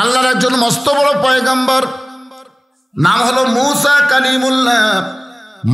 আল্লাহর একজন মস্ত বড় পয়গাম্বর, নাম হলো মুসা কালিমুল্লাহ।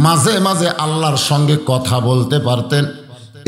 মাঝে মাঝে আল্লাহর সঙ্গে কথা বলতে পারতেন।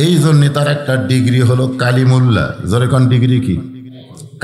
এই জন্য তার একটা ডিগ্রি হলো কালিমুল্লাহ। জোরেকন ডিগ্রি কি?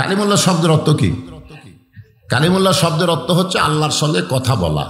কালিমুল্লাহ শব্দের অর্থ কি? কালিমুল্লাহ শব্দের অর্থ হচ্ছে আল্লাহর সঙ্গে কথা বলা।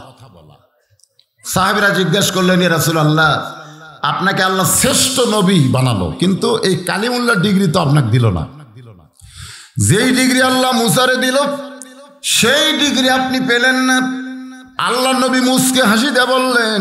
সাহেবরা জিজ্ঞেস করলেন রাসুল আল্লাহ আপনাকে আল্লাহ শ্রেষ্ঠ নবী বানালো, কিন্তু এই কালিমুল্লাহ ডিগ্রি তো আপনাকে দিল না। যেই ডিগ্রি আল্লাহ মুসারে দিল, সেই ডিগ্রি আপনি পেলেন না। আল্লাহ নবী মুসকে হাসি দিয়ে বললেন,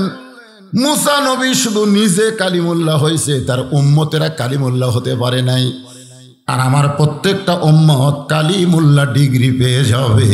মুসা নবী শুধু নিজে কালিমুল্লাহ হয়েছে, তার উম্মতেরা কালিমুল্লাহ হতে পারে নাই। আর আমার প্রত্যেকটা উম্মত কালিমুল্লাহ ডিগ্রি পেয়ে যাবে।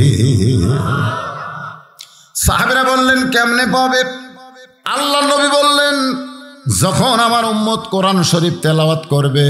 সাহেবরা বললেন, কেমনে পাবে? আল্লাহ নবী বললেন, যখন আমার উম্মত কোরআন শরীফ তেলাওয়াত করবে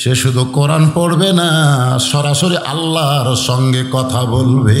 সে শুধু কোরআন পড়বে না, সরাসরি আল্লাহর সঙ্গে কথা বলবে।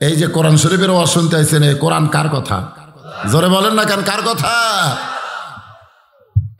এই যে কোরআন শরীফের ওয়াজ শুনতে আইছেন, এই কোরআন কার কথা? জোরে বলেন না কেন, কার কথা?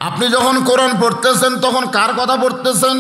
আপনি যখন কোরআন পড়তেছেন, তখন কার কথা পড়তেছেন?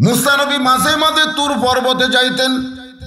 মুস্তানবী মাঝে মাঝে তুর পর্বতে যাইতেন,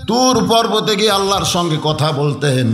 তুর পর্বতে গিয়ে আল্লাহর সঙ্গে কথা বলতেন।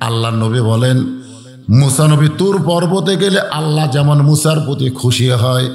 আল্লাহ নবী বলেন মুসানবী তুর পর্বতে গেলে আল্লাহ যেমন মুসার প্রতি খুশি হয়,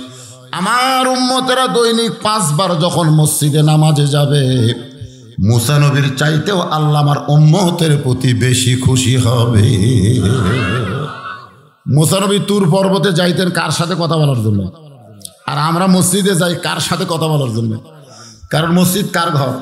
আমার উম্মতেরা দৈনিক পাঁচবার যখন মসজিদে নামাজে যাবে মুসানবীর চাইতেও আল্লাহ আমার উম্মতের প্রতি বেশি খুশি হবে। মুসানবী তুর পর্বতে যাইতেন কার সাথে কথা বলার জন্য? আর আমরা মসজিদে যাই কার সাথে কথা বলার জন্য? কারণ মসজিদ কার ঘর?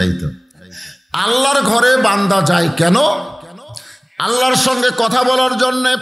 এই তো। আল্লাহর ঘরে বান্দা যায় কেন? আল্লাহর সঙ্গে কথা বলার জন্যে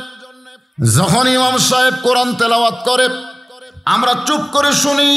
যখন ইমাম সাহেব কোরআন তেলাওয়াত করে, আমরা চুপ করে শুনি,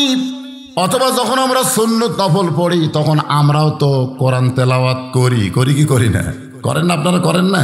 অথবা যখন আমরা শূন্য নফল পড়ি, তখন আমরাও তো কোরআন তেলাওয়াত করি। করি কি করি না? করেন না আপনারা, করেন না?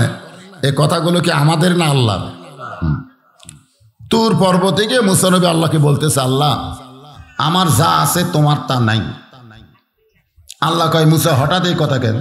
এ কথাগুলো কি আমাদের না আল্লাহ তুর পর্বতে গিয়ে মুসানবী আল্লাহকে বলতেছে, আল্লাহ, আমার যা আছে তোমার তা নাই। আল্লাহ কয়, মুসা, হঠাৎ এই কথা কেন?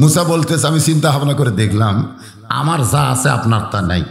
মুসা বলতেছে, আমি চিন্তা ভাবনা করে দেখলাম, আমার যা আছে আপনার তা নাই।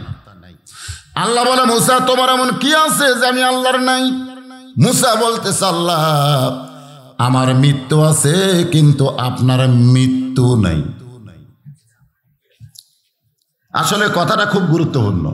আল্লাহ বলে, মুসা, তোমার এমন কি আছে যে আমি আল্লাহর নাই? মুসা বলতেছে, আল্লাহ, আমার মৃত্যু আছে, কিন্তু আপনার মৃত্যু নাই। আসলে কথাটা খুব গুরুত্বপূর্ণ।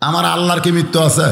আমার আল্লাহর কি মৃত্যু আছে?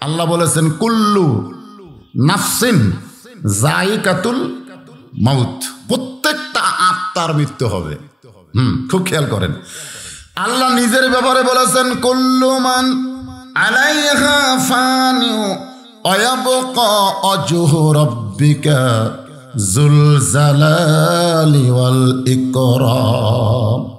আল্লাহ বলেছেন, কুল্লু নাফসিন জাইকাতুল মাউত। প্রত্যেকটা আত্মার মৃত্যু হবে। হুম, খুব খেয়াল করেন। আল্লাহ নিজের ব্যাপারে বলেছেন কুল্লুমান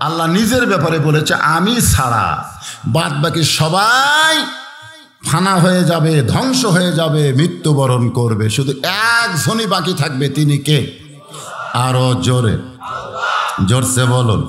আল্লাহ নিজের ব্যাপারে বলেছে, আমি ছাড়া বাদ বাকি সবাই ফানা হয়ে যাবে, ধ্বংস হয়ে যাবে, মৃত্যুবরণ করবে। শুধু একজনই বাকি থাকবে, তিনি কে? আরও জোরে। জোরসে বলুন।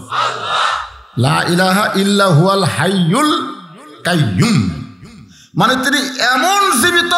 মানে তিনি এমন জীবিত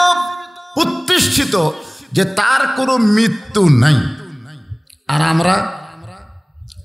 প্রতিষ্ঠিত যে তার কোনো মৃত্যু নাই। আর আমরা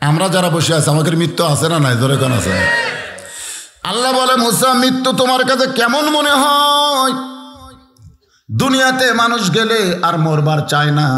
আমরা যারা বসে আছি, আমাদের মৃত্যু আছে না নাই? ধরে কোন আছে? আল্লাহ বলে, মুসা, মৃত্যু তোমার কাছে কেমন মনে হয়? দুনিয়াতে মানুষ গেলে আর মরবার চায় না।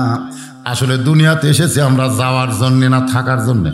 আসলে দুনিয়াতে এসেছে আমরা যাওয়ার জন্যে না থাকার জন্যে।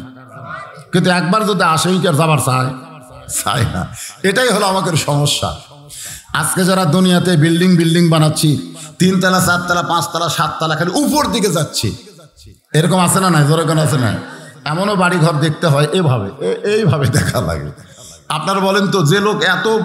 কিন্তু একবার যদি আসেই আর যাবার চায়? চায় না। এটাই হলো আমাদের সমস্যা। আজকে যারা দুনিয়াতে বিল্ডিং বিল্ডিং বানাচ্ছি, তিনতলা, চারতলা, পাঁচতলা, সাততলা, খালি উপর দিকে যাচ্ছি। এরকম আছে না নাই? যেরকম আছে না এমনও বাড়ি ঘর দেখতে হয় এভাবে। এইভাবে দেখা লাগে। আপনারা বলেন তো, যে লোক এত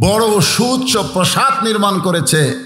বড় সুউচ্চ প্রসাদ নির্মাণ করেছে,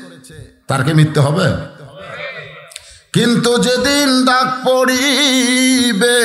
তার কি মৃত্যু হবে? কিন্তু যেদিন ডাক পড়িবে,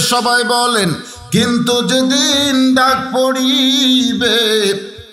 সবাই বলেন, কিন্তু যেদিন ডাক পড়িবে,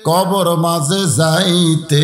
কবর মাঝে যাইতে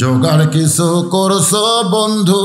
জোগাড় কিছু করছ বন্ধু,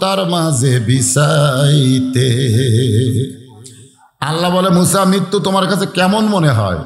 তার মাঝে বিছাইতে। আল্লাহ বলে, মুসা, মৃত্যু তোমার কাছে কেমন মনে হয়?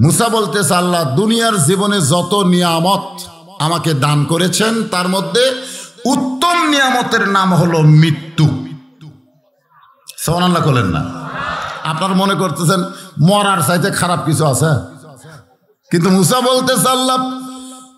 মুসা বলতেছে, আল্লাহ, দুনিয়ার জীবনে যত নিয়ামত আমাকে দান করেছেন, তার মধ্যে উত্তম নিয়ামতের নাম হলো মৃত্যু। সোহান আল্লাহ করলেন না? আপনার মনে করতেছেন মরার চাইতে খারাপ কিছু আছে? কিন্তু মুসা বলতেছে আল্লাহ,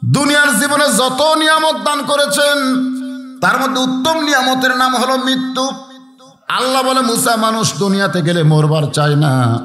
দুনিয়ার জীবনে যত নিয়ামত দান করেছেন, তার মধ্যে উত্তম নিয়ামতের নাম হলো মৃত্যু। আল্লাহ বলে, মুসা, মানুষ দুনিয়াতে গেলে মরবার চায় না।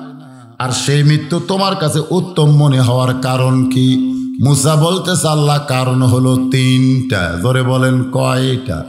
আর সেই মৃত্যু তোমার কাছে উত্তম মনে হওয়ার কারণ কি? মুসা বলতেছে আল্লাহ কারণ হলো তিনটা। ধরে বলেন, কয়টা?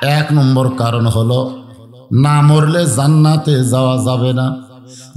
এক নম্বর কারণ হলো, না মরলে জান্নাতে যাওয়া যাবে না।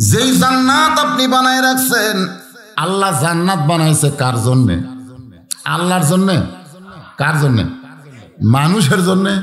যেই জান্নাত আপনি বানায় রাখছেন, আল্লাহ জান্নাত বানাইছে কার জন্যে? আল্লাহর জন্যে? কার জন্যে? মানুষের জন্যে?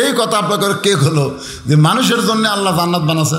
এই কথা আপনাকে কে হলো যে মানুষের জন্য আল্লাহ জান্নাত বানাছে?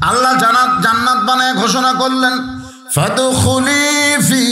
আল্লাহ জান্নাত জান্নাত বানায় ঘোষণা করলেন ফাদখুলি ফি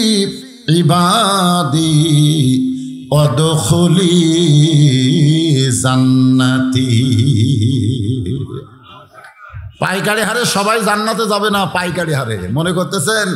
ইবাদি অদখুলি জান্নাতি পাইকারি হারে সবাই জান্নাতে যাবে না পাইকারি হারে? মনে করতেছেন?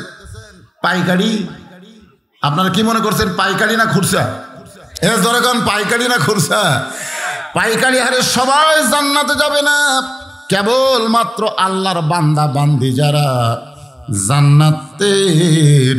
পাইকারি? আপনারা কি মনে করছেন, পাইকারি না খুরসা? এ ধরে পাইকারি না খুরসা? পাইকারি হারে সবাই জান্নাতে যাবে না। কেবল মাত্র আল্লাহর বান্দা, বান্দি যারা জান্নাতে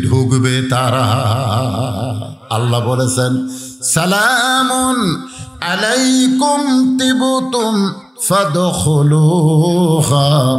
ঢুকবে তারা। আল্লাহ বলেছেন, সালামুন আলাইকুম তিবুতুম ফাদখুলুহা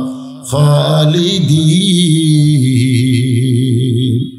খালিদিন।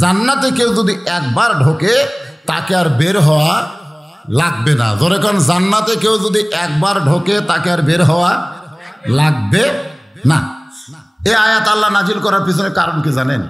জান্নাতে কেউ যদি একবার ঢোকে, তাকে আর বের হওয়া লাগবে না। ধরে কারণ জান্নাতে কেউ যদি একবার ঢোকে, তাকে আর বের হওয়া লাগবে না। এ আয়াত আল্লাহ নাজিল করার পিছনে কারণ কি জানেন?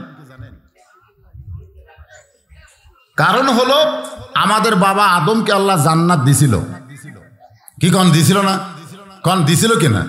কারণ হলো আমাদের বাবা আদমকে আল্লাহ জান্নাত দিছিল। কি কন, দিছিল না? কন, দিছিল কিনা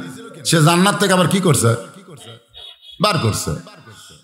সে জান্নাত থেকে আবার কি করছে? বার করছে।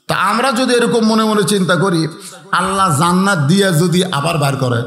তা আমরা যদি এরকম মনে মনে চিন্তা করি, আল্লাহ জান্নাত দিয়ে যদি আবার বার করে।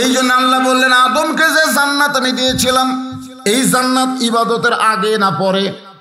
এই জন্য আল্লাহ বললেন, আদমকে যে জান্নাত আমি দিয়েছিলাম, এই জান্নাত ইবাদতের আগে না পরে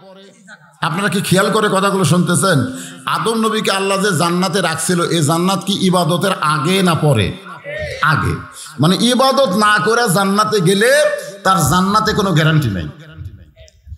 আপনারা কি খেয়াল করে কথাগুলো শুনতেছেন? আদম নবীকে আল্লাহ যে জান্নাতে রাখছিল এই জান্নাত কি ইবাদতের আগে না পরে? আগে। মানে ইবাদত না করে জান্নাতে গেলে তার জান্নাতে কোনো গ্যারান্টি নেই।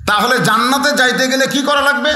তাহলে জান্নাতে যাইতে গেলে কি করা লাগবে?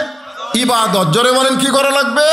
ইবাদত। জোরে বলেন, কি করা লাগবে?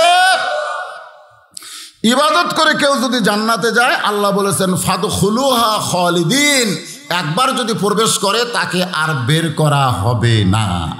ইবাদত করে কেউ যদি জান্নাতে যায়, আল্লাহ বলেছেন ফাদুহা খালিদিন। একবার যদি প্রবেশ করে, তাকে আর বের করা হবে না।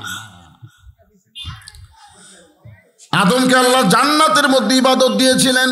আদমকে আল্লাহ জান্নাতের মধ্যে ইবাদত দিয়েছিলেন।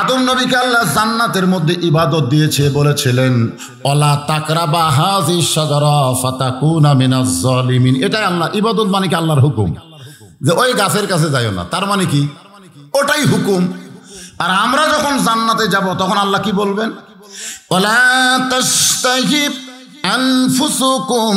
আদম নবীকে আল্লাহ জান্নাতের মধ্যে ইবাদত দিয়েছে বলেছিলেন, অলা তাকরাবা হাজি সাজরা ফাতাকুনা মিনাজ জালিমিন। এটাই আল্লাহ, ইবাদত মানে কি আল্লাহর হুকুম? যে ওই গাছের কাছে যাইও না, তার মানে কি? ওটাই হুকুম। আর আমরা যখন জান্নাতে যাব, তখন আল্লাহ কি বলবেন? ওলা তাস্তাহিব আনফুসুকুম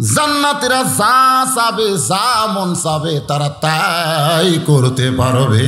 জান্নাতিরা যা চাবে, যা মন চাবে, তারা তাই করতে পারবে।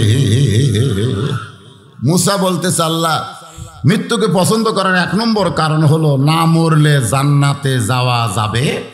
মুসা বলতেছে, আল্লাহ, মৃত্যুকে পছন্দ করার এক নম্বর কারণ হলো, না মরলে জান্নাতে যাওয়া যাবে।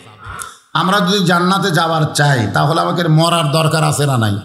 আমরা যদি জান্নাতে যাওয়ার চাই, তাহলে আমাকে মরার দরকার আছে না নাই?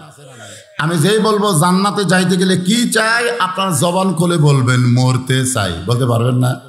আমি যেই বলব, জান্নাতে যাইতে গেলে কি চাই? আপনার জবান খুলে বলবেন, মরতে চাই। বলতে পারবেন না?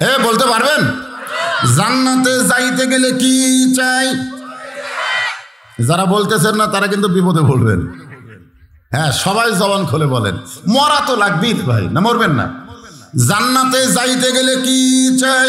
হ্যাঁ বলতে পারবেন? জান্নাতে যাইতে গেলে কি চাই? যারা বলতেছেন না, তারা কিন্তু বিপদে পড়বেন। হ্যাঁ সবাই জবান খুলে বলেন। মরা তো লাগবেই ভাই, না মরবেন না। জান্নাতে যাইতে গেলে কি চাই?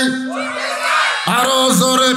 আরও জোরে,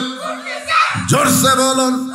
জোরসে বলুন।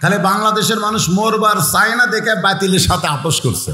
তাহলে বাংলাদেশের মানুষ মরবার চায় না দেখে বাতিলের সাথে আপোষ করছে।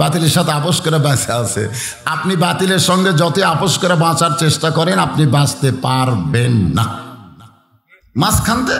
বাতিলের সাথে আপোষ করে বাঁচে আছে। আপনি বাতিলের সঙ্গে যতই আপোষ করে বাঁচার চেষ্টা করেন, আপনি বাঁচতে পারবেন না। মাঝখানতে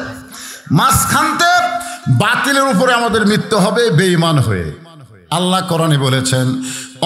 মাঝখানতে বাতিলের উপরে আমাদের মৃত্যু হবে বেইমান হয়ে। আল্লাহ করণে বলেছেন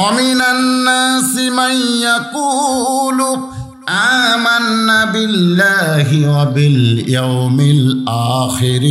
অমিনান্না সিমাইয়া মাইয়াকুলু آمنا بالله وباليوم الآخر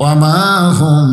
وما هم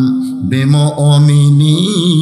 بمؤمنين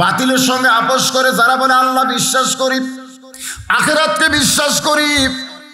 বাতিলের সঙ্গে আপোষ করে যারা বলে আল্লাহ বিশ্বাস করি আখেরাতকে বিশ্বাস করি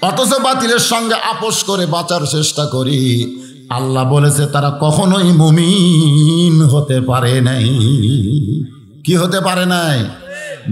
অথচ বাতিলের সঙ্গে আপোষ করে বাঁচার চেষ্টা করি আল্লাহ বলেছে তারা কখনোই মুমিন হতে পারে নাই কি হতে পারে নাই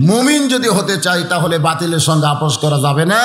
মুমিন যদি হতে চাই, তাহলে বাতিলের সঙ্গে আপোষ করা যাবে না।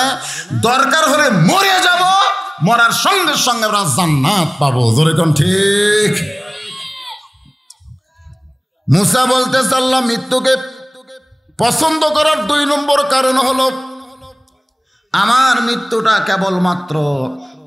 দরকার হলে মরে যাব, মরার সঙ্গে সঙ্গে আমরা জান্নাত পাবো। জোরে কোন ঠিক? মুসা বলতে চাল্লাম, মৃত্যুকে পছন্দ করার দুই নম্বর কারণ হলো, আমার মৃত্যুটা কেবলমাত্র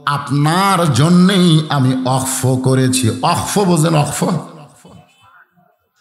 আপনার জন্যেই আমি অক্ফ করেছি। অক্ফ বোঝেন অক্ফ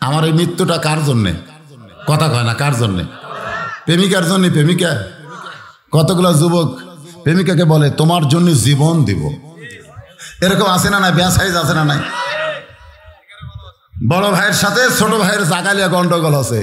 আমার এই মৃত্যুটা কার জন্যে? কথা কয় না, কার জন্যে? প্রেমিকার জন্য, প্রেমিকা। কতগুলো যুবক প্রেমিকাকে বলে, তোমার জন্য জীবন দিব। এরকম আছে না নাই? ব্যাসাইজ আছে না নাই? বড় ভাইয়ের সাথে ছোট ভাইয়ের জাগালিয়া গন্ডগোল আছে।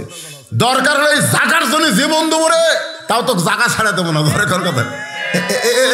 দরকার হলে জাগার জন্য জীবন দেবো রে। তাও তো জাগা ছাড়া দেবো না দরকার কথা।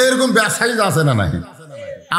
এরকম ব্যাসাইজ আছে না নাই?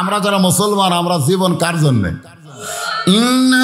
আমরা যারা মুসলমান, আমরা জীবন কার জন্যে? ইন্না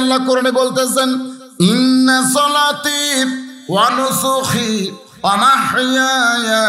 আল্লাহ কোরআনে বলতেছেন ইন্না সলাতি ওয়া নুসুখি ওয়া মাহইয়ায়া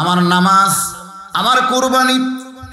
আমার নামাজ, আমার কুরবানি,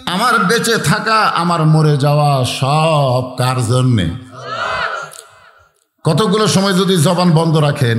আমার বেঁচে থাকা, আমার মরে যাওয়া সব কার জন্যে? কতগুলো সময় যদি জবান বন্ধ রাখেন,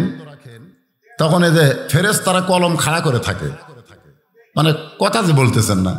তখন এদের ফেরেস তারা কলম খাড়া করে থাকে। মানে কথা যে বলতেছেন না।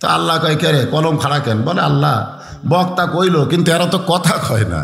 তা আল্লাহ কয়, কে রে? কলম খাড়া কেন? বলে, আল্লাহ, বক্তা কইলো, কিন্তু এরা তো কথা কয় না।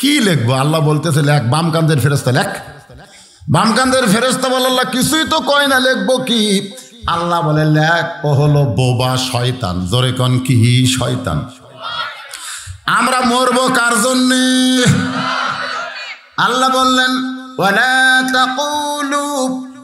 কি লিখব? আল্লাহ বলতেছে, লেখ বাম কান্দের ফেরেস্তা লেখ। বাম কান্দের ফেরেস্তা বলে, আল্লাহ, কিছুই তো কয় না, লিখব কি? আল্লাহ বলে, লেখ, ও হলো বোবা শয়তান। জোরে কন, কি শয়তান? আমরা মরবো কার জন্যে? আল্লাহ বললেন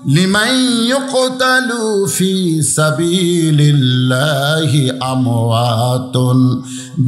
লিমান ইউকতালু ফি সাবিলিল্লাহি আমওয়াতুন,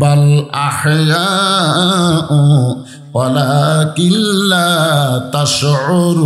বাল আহয়াউ ওয়ালাকিন লা তাশউরুন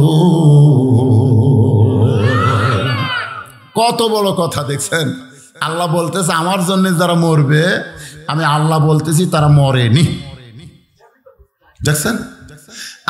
কত বড় কথা দেখছেন? আল্লাহ বলতেছে, আমার জন্য যারা মরবে, আমি আল্লাহ বলতেছি তারা মরেনি। দেখছেন?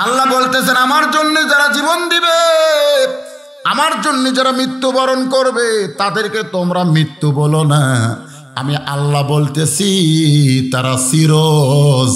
আল্লাহ বলতেছেন, আমার জন্য যারা জীবন দিবে আমার জন্য যারা মৃত্যুবরণ করবে, তাদেরকে তোমরা মৃত্যু বলো না। আমি আল্লাহ বলতেছি, তারা চির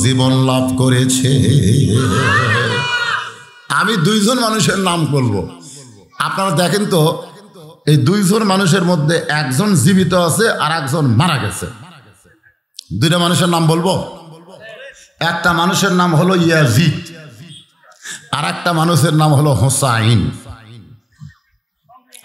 জীবন লাভ করেছে। আমি দুইজন মানুষের নাম বলব। আপনারা দেখেন তো, এই দুইজন মানুষের মধ্যে একজন জীবিত আছে আর একজন মারা গেছে। দুইটা মানুষের নাম বলব? একটা মানুষের নাম হলো ইয়াজিদ আর একটা মানুষের নাম হলো হোসাইন।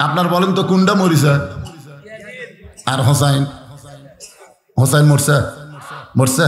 আপনার বলেন তো কুন্ডা মরিছে? আর হোসাইন? হোসাইন মরছে? মরছে?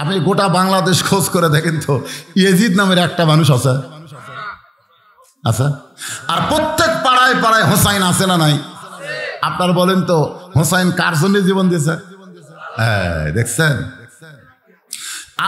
আপনি গোটা বাংলাদেশ খোঁজ করে দেখেন তো, ইয়েজিদ নামের একটা মানুষ আছে। আচ্ছা আর প্রত্যেক পাড়ায় পাড়ায় হোসাইন আছে না নাই? আপনার বলেন তো, হোসাইন কার জন্য জীবন দিয়েছে? হ্যাঁ দেখছেন?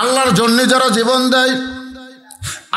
আল্লাহর জন্য যারা জীবন দেয়,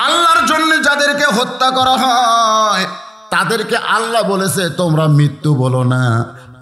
আল্লাহর জন্য যাদেরকে হত্যা করা হয় তাদেরকে আল্লাহ বলেছে, তোমরা মৃত্যু বলো না।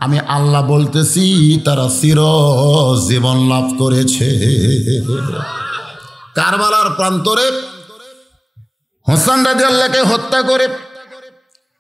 আমি আল্লাহ বলতেছি, তারা চির জীবন লাভ করেছে। কারবালার প্রান্তরে হোসান রাজি আল্লাহকে হত্যা করে,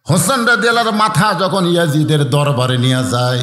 হোসান রাজি আল্লাহর মাথা যখন ইয়াজিদের দরবারে নিয়ে যায়,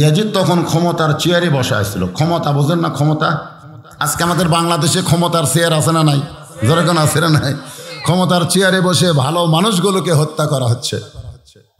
ইয়াজিদ তখন ক্ষমতার চেয়ারে বসাইছিল ক্ষমতা, বোঝেন না ক্ষমতা? আজকে আমাদের বাংলাদেশে ক্ষমতার চেয়ার আছে না নাই? যেরকম আছে না নাই? ক্ষমতার চেয়ারে বসে ভালো মানুষগুলোকে হত্যা করা হচ্ছে।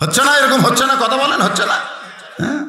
হচ্ছে না? এরকম হচ্ছে না? কথা বলেন, হচ্ছে না? হ্যাঁ?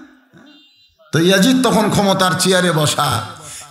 তো ইয়াজিদ তখন ক্ষমতার চেয়ারে বসা।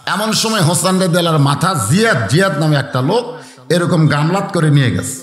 এমন সময় হোসান রেদালার মাথা জিয়াদ জিয়াদ নামে একটা লোক এরকম গামলাত করে নিয়ে গেছে।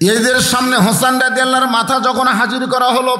ইয়াজিদের সামনে হোসান রাদিয়াল্লাহর মাথা যখন হাজির করা হলো,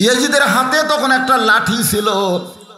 ইয়াজিদের হাতে তখন একটা লাঠি ছিল,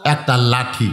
একটা লাঠি।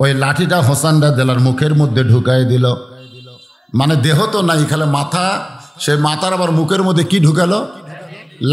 ওই লাঠিটা হোসান রাদিয়াল্লাহর মুখের মধ্যে ঢুকাই দিল। মানে দেহ তো নাই, খালি মাথা। সে মাথার আবার মুখের মধ্যে কি ঢুকালো?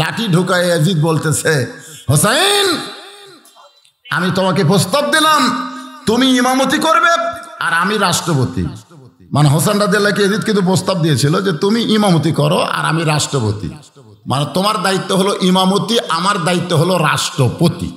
লাঠি ঢুকায় ইয়াজিদ বলতেছে, হোসাইন, আমি তোমাকে প্রস্তাব দিলাম, তুমি ইমামতি করবে আর আমি রাষ্ট্রপতি। মানে হোসেন রাজিয়াল্লাহকে এদিত কিন্তু প্রস্তাব দিয়েছিল যে তুমি ইমামতি করো আর আমি রাষ্ট্রপতি। মানে তোমার দায়িত্ব হলো ইমামতি, আমার দায়িত্ব হলো রাষ্ট্রপতি।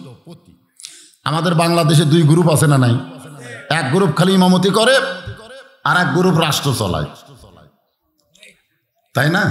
আমাদের বাংলাদেশে দুই গ্রুপ আছে না নাই? এক গ্রুপ খালি ইমামতি করে আর এক গ্রুপ রাষ্ট্র চলায়। তাই না?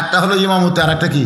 একটা হলো ইমামতি আর একটা কি?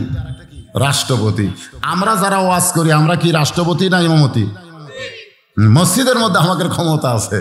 রাষ্ট্রপতি। আমরা যারা ওয়াজ করি, আমরা কি রাষ্ট্রপতি না ইমামতি? মসজিদের মধ্যে আমাদের ক্ষমতা আছে।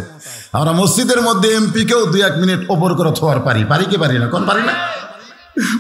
আমরা মসজিদের মধ্যে এমপিকেও দুই এক মিনিট ওপর করে থোয়ার পারি। পারি কি পারি না? কোন পারি না?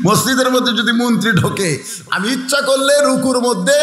মসজিদের মধ্যে যদি মন্ত্রী ঢোকে, আমি ইচ্ছা করলে রুকুর মধ্যে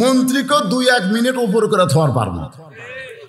মন্ত্রীকেও দুই এক মিনিট উপর করে থোয়ার পারব।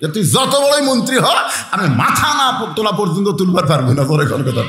যে তুই যত বড়ই মন্ত্রী হ, আমি মাথা না তোলা পর্যন্ত তুলবার পারবি না তোর এখন কথা।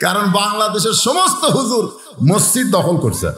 কারণ বাংলাদেশের সমস্ত হুজুর মসজিদ দখল করছে।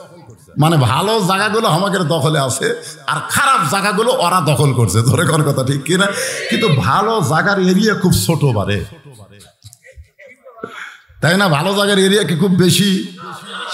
মানে ভালো জায়গাগুলো আমাদের দখলে আছে, আর খারাপ জায়গাগুলো ওরা দখল করছে ধরে কোন কথা, ঠিক কিনা? কিন্তু ভালো জায়গার এরিয়া খুব ছোট বারে। তাই না? ভালো জায়গার এরিয়া কি খুব বেশি?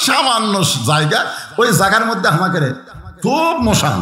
সামান্য জায়গা। ওই জায়গার মধ্যে আমাকে খুব মশান।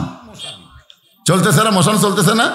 চলতেছে না? মশান চলতেছে না?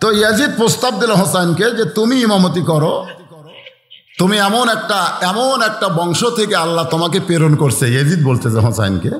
তো ইয়াজিদ প্রস্তাব দিল হোসাইনকে যে তুমি ইমামতি করো। তুমি এমন একটা এমন একটা বংশ থেকে আল্লাহ তোমাকে প্রেরণ করছে, ইয়াজিদ বলতেছে হোসাইনকে।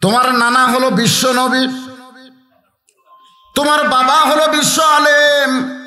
তোমার নানা হলো বিশ্ব নবী। তোমার বাবা হলো বিশ্ব আলেম।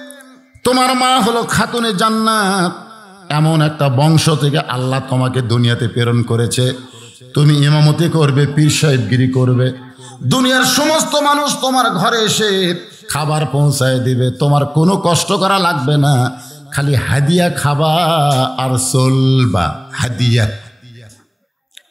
তোমার মা হলো খাতুনে জান্নাত। এমন একটা বংশ থেকে আল্লাহ তোমাকে দুনিয়াতে প্রেরণ করেছে। তুমি ইমামতি করবে, পীর সাহেবগিরি করবে। দুনিয়ার সমস্ত মানুষ তোমার ঘরে এসে খাবার পৌঁছায় দিবে। তোমার কোনো কষ্ট করা লাগবে না। খালি হাদিয়া খাবা আর চলবা। হাদিয়া।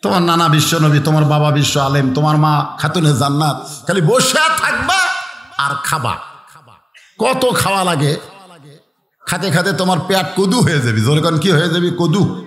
তোমার নানা বিশ্ব নবী তোমার বাবা বিশ্ব আলেম, তোমার মা খাতুনে জান্নাত। খালি বসে থাকবা আর খাবা। কত খাওয়া লাগে? খাতে খাতে তোমার পেট কদু হয়ে যাবি। জোরেকন কি হয়ে যাবি? কদু।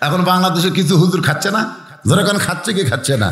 এখন বাংলাদেশে কিছু হুজুর খাচ্ছে না? জোরেকন খাচ্ছে কি খাচ্ছে না?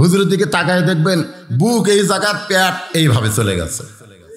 হুজুরের দিকে তাকায় দেখবেন, বুক এই জায়গার প্যাট এইভাবে চলে গেছে।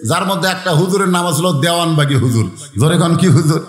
যার মধ্যে একটা হুজুরের নাম আসলো দেওয়ানবাগি হুজুর। জোরেকন কি হুজুর?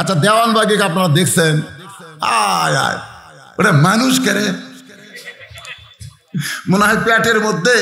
আচ্ছা দেওয়ানবাগিকে আপনারা দেখছেন? আয় আয়। ওটা মানুষ কেড়ে মনে হয় প্যাটের মধ্যে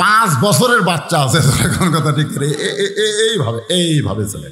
পাঁচ বছরের বাচ্চা আছে এখন কথা ঠিক করে এইভাবে এইভাবে চলে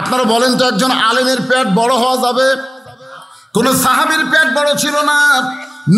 আপনারা বলেন তো একজন আলেমের পেট বড় হওয়া যাবে? কোন সাহাবির পেট বড় ছিল না।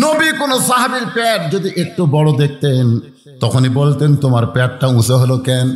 নবী কোন সাহাবির পেট যদি একটু বড় দেখতেন, তখনই বলতেন, তোমার পেটটা উঁচু হলো কেন?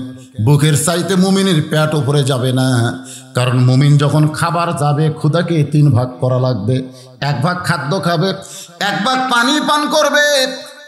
বুকের চাইতে মুমিনের পেট উপরে যাবে না। কারণ মুমিন যখন খাবার যাবে ক্ষুদাকে তিন ভাগ করা লাগবে। এক ভাগ খাদ্য খাবে, এক ভাগ পানি পান করবে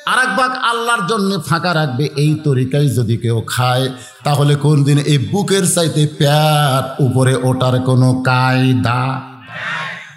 আর এক ভাগ আল্লাহর জন্য ফাঁকা রাখবে। এই তরিকায় যদি কেউ খায়, তাহলে কোন দিন এই বুকের চাইতে প্যাট উপরে ওটার কোনো কায়দা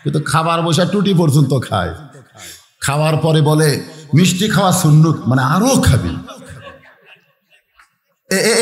কিন্তু খাবার বসে টুটি পর্যন্ত খায়। খাওয়ার পরে বলে, মিষ্টি খাওয়া শূন্য মানে আরও খাবি।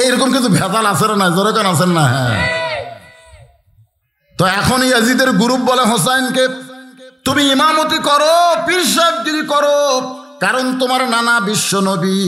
এরকম কিন্তু ভেজাল আছে না জোরে কেন আছেন না? হ্যাঁ। তো এখন ইয়াজিদের গ্রুপ বলে, হোসাইনকে তুমি ইমামতি করো, পীর সাহেবগিরি করো, কারণ তোমার নানা বিশ্ব নবী,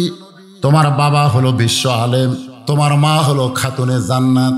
তোমার বাবা হলো বিশ্ব আলেম, তোমার মা হলো খাতুনে জান্নাত।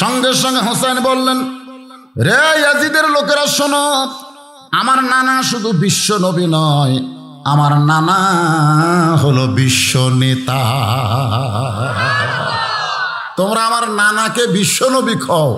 সঙ্গে সঙ্গে হোসেন বললেন রে ইয়াজিদের লোকেরা শোনো, আমার নানা শুধু বিশ্ব নবী নয়, আমার নানা হলো বিশ্ব নেতা। তোমরা আমার নানাকে বিশ্ব নবী খাও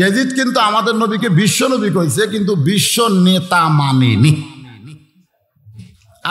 ইয়াজিদ কিন্তু আমাদের নবীকে বিশ্ব নবী কইছে, কিন্তু বিশ্ব নেতা মানেনি।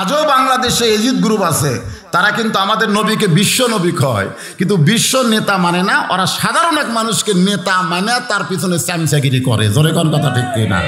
আজও বাংলাদেশে এজিদ গ্রুপ আছে, তারা কিন্তু আমাদের নবীকে বিশ্ব নবী খয় কিন্তু বিশ্ব নেতা মানে না, ওরা সাধারণ এক মানুষকে নেতা মানে তার পিছনে চ্যামচাগিরি করে। জোরে কোন কথা ঠিক না?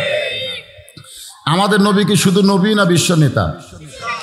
আমাদের নবী কি শুধু নবী না বিশ্ব নেতা?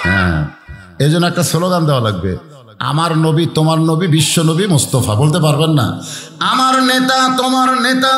হ্যাঁ। এই জন্য একটা স্লোগান দেওয়া লাগবে, আমার নবী, তোমার নবী, বিশ্ব নবী মোস্তফা। বলতে পারবেন না? আমার নেতা, তোমার নেতা।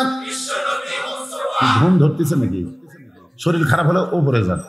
ঘুম ধরতেছে নাকি? শরীর খারাপ হলে ওপরে যান।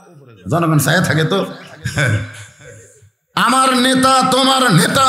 জনগণ সায়া থাকে তো। আমার নেতা, তোমার নেতা।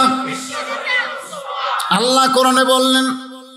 আল্লাহ কোরআনে বললেন,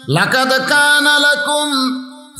লাকাদ কানা লাকুম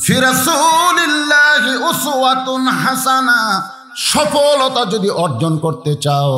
ফি রাসূলিল্লাহি উসওয়াতুন হাসানা। সফলতা যদি অর্জন করতে চাও,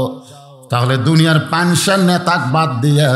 তাহলে দুনিয়ার পাঁচশার নেতা বাদ দিয়া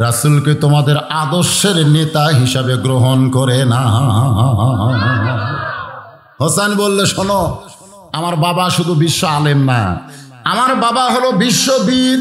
রাসুলকে তোমাদের আদর্শের নেতা হিসাবে গ্রহণ করে না। হোসেন বললে, শোনো আমার বাবা শুধু বিশ্ব আলেম না। আমার বাবা হলো বিশ্ববীর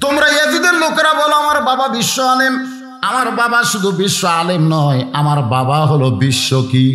তোমরা ইয়াজিদের লোকেরা বলো, আমার বাবা বিশ্ব আলেম। আমার বাবা শুধু বিশ্ব আলেম নয়, আমার বাবা হলো বিশ্ব কি?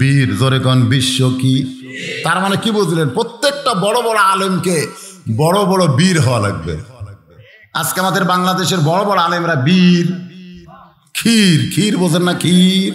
বীর জোরেগণ বিশ্ব কি? তার মানে কি বুঝলেন? প্রত্যেকটা বড় বড় আলেমকে বড় বড় বীর হওয়া লাগবে। আজকে আমাদের বাংলাদেশের বড় বড় আলেমরা বীর। ক্ষীর ক্ষীর বোঝেন না ক্ষীর।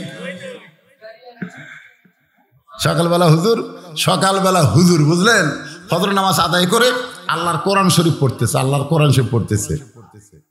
সকালবেলা হুজুর সকালবেলা হুজুর, বুঝলেন? ফজর নামাজ আদায় করে আল্লাহর কোরআন শরীফ পড়তেছে, আল্লাহর কোরআন শরীফ পড়তেছে।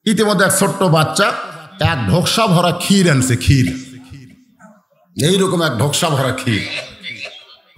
ইতিমধ্যে এক ছোট্ট বাচ্চা, এক ঢোকসা ভরা ক্ষীর আনছে, ক্ষীর। এইরকম এক ঢোকসা ভরা ক্ষীর।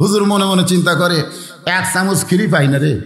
হুজুর মনে মনে চিন্তা করে, এক চামচ ক্ষীরই পাই না রে।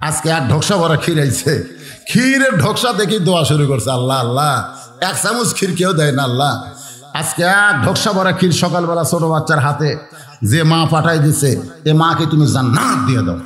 আজকে এক ঢোকসা ভরা ক্ষীর আইছে। ক্ষীরের ঢোকসা দেখি দোয়া শুরু করছে, আল্লাহ আল্লাহ, এক চামচ ক্ষীর কেউ দেয় না, আল্লাহ। আজকে এক ঢোকসা ভরা ক্ষীর সকালবেলা ছোট বাচ্চার হাতে যে মা পাঠাই দিছে, এ মাকে তুমি জান্নাত দিয়ে দাও।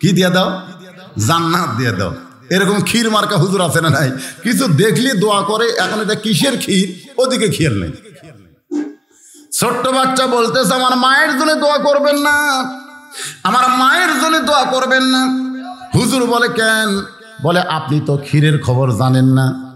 কি দিয়ে দাও? জান্নাত দিয়ে দাও। এরকম ক্ষীর মার্কা হুজুর আছে না নাই? কিছু দেখলে দোয়া করে, এখন এটা কিসের ক্ষীর? ওদিকে খেয়াল নেই। ছোট্ট বাচ্চা বলতেছে, আমার মায়ের জন্য দোয়া করবেন না। আমার মায়ের জন্য দোয়া করবেন না। হুজুর বলে, কেন? বলে, আপনি তো ক্ষীরের খবর জানেন না।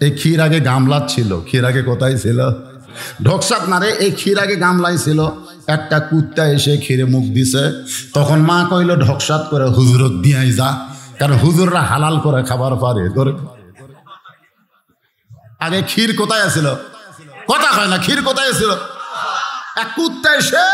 এই ক্ষীর আগে গামলা ছিল ক্ষীর আগে কোথায় ছিল? ঢোকসাত না রে, এই ক্ষীর আগে গামলাই ছিল একটা কুত্তা এসে ক্ষীরে মুখ দিছে। তখন মা কইল ঢকসাত করে হুজুরত দিয়াই যা। কারণ হুজুররা হালাল করে খাবার পারে ধরে আগে ক্ষীর কোথায় আছিল? কথা হয় না, ক্ষীর কোথায় ছিল এক কুত্তা এসে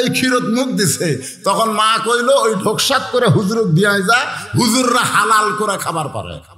এই ক্ষীরত মুখ দিছে। তখন মা কইল, ওই ঢোকসাত করে হুজুরক দিয়াই যা। হুজুররা হালাল করে খাবার পারে।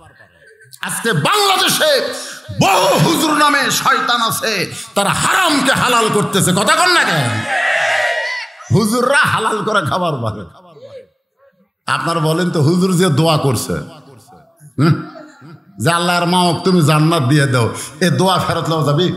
আজকে বাংলাদেশে বহু হুজুর নামে শয়তান আছে, তারা হারামকে হালাল করতেছে। কথা কন না কেন? হুজুররা হালাল করে খাবার পারে আপনার বলেন তো, হুজুর যে দোয়া করছে? যে আল্লাহর মা তুমি জান্নাত দিয়ে দাও, এ দোয়া ফেরত লওয়া যাবি?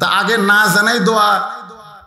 তা আগে না জানাই দোয়া,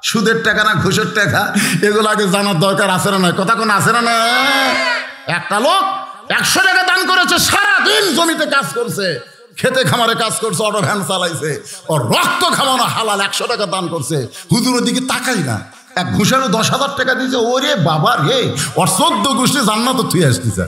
সুদের টাকা না ঘুষের টাকা, এগুলো আগে জানার দরকার আছে না কথা কোন, আছে না একটা লোক একশো টাকা দান করেছে, সারাদিন জমিতে কাজ করছে। খেতে খামারে কাজ করছে, অটো ভ্যান চালাইছে। ও রক্ত খামানো হালাল, একশো টাকা দান করছে। হুজুরের দিকে তাকাই না। এক ঘুষারও দশ হাজার টাকা দিয়েছে, ওরে বাবা রে, ওর চোদ্দ গোষ্ঠী জান্নাত থুয়ে আসতেছে।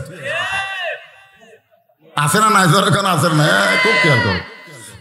আছে না নাই যেরকম আছে না? খুব খেয়াল করো।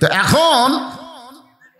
তো এখন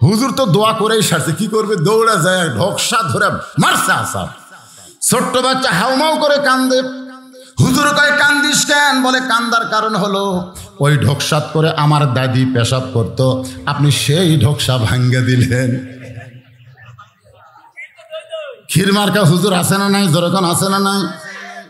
হুজুর তো দোয়া করেই সারছে, কি করবে? দৌড়া যায়, ঢকসা ধরে মারছে আসা ছোট্ট বাচ্চা হাউমাউ করে কান্দে। হুজুর কয়, কান্দিস কেন? বলে, কান্দার কারণ হলো, ওই ঢকসাত করে আমার দাদি পেশাব করত। আপনি সেই ঢোকসা ভাঙ্গে দিলেন। ক্ষীরমার্কা হুজুর আছে না নাই? যেরকম আছে না নাই?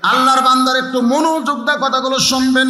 আল্লাহর বান্দার একটু মনোযোগ দা কথাগুলো শুনবেন।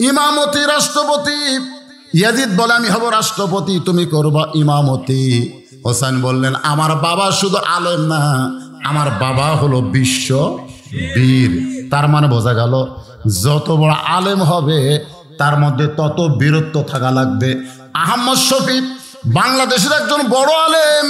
ইমামতি রাষ্ট্রপতি ইয়াজিদ বলে, আমি হব রাষ্ট্রপতি, তুমি করবা ইমামতি। হোসেন বললেন, আমার বাবা শুধু আলেম না, আমার বাবা হলো বিশ্ব বীর। তার মানে বোঝা গেল, যত বড় আলেম হবে, তার মধ্যে তত বীরত্ব থাকা লাগবে। আহম্মদ শফিক বাংলাদেশের একজন বড় আলেম,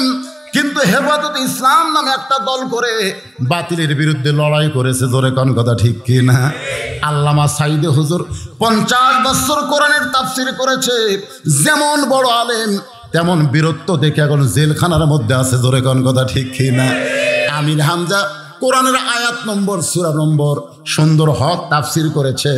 কিন্তু হেফাজত ইসলাম নামে একটা দল করে বাতিলের বিরুদ্ধে লড়াই করেছে। জোরে কোন কথা ঠিক কি না? আল্লামা সাইদে হুজুর পঞ্চাশ বছর কোরআনের তাফসির করেছে, যেমন বড় আলেম, তেমন বীরত্ব দেখে এখন জেলখানার মধ্যে আছে। জোরে কোন কথা ঠিক কি না? আমির হামজা কোরআনের আয়াত নম্বর, সুরা নম্বর সুন্দর হক তাফসির করেছে।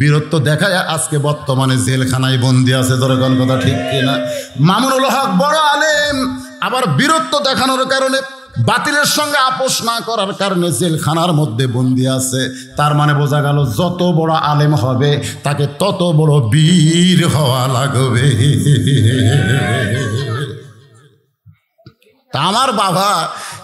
বীরত্ব দেখায় আজকে বর্তমানে জেলখানায় বন্দি আছে, ধরে কোন কথা ঠিক কিনা? মামুনুল হক বড় আলেম, আবার বীরত্ব দেখানোর কারণে বাতিলের সঙ্গে আপোষ না করার কারণে জেলখানার মধ্যে বন্দি আছে। তার মানে বোঝা গেল যত বড় আলেম হবে, তাকে তত বড় বীর হওয়া লাগবে। তা আমার বাবা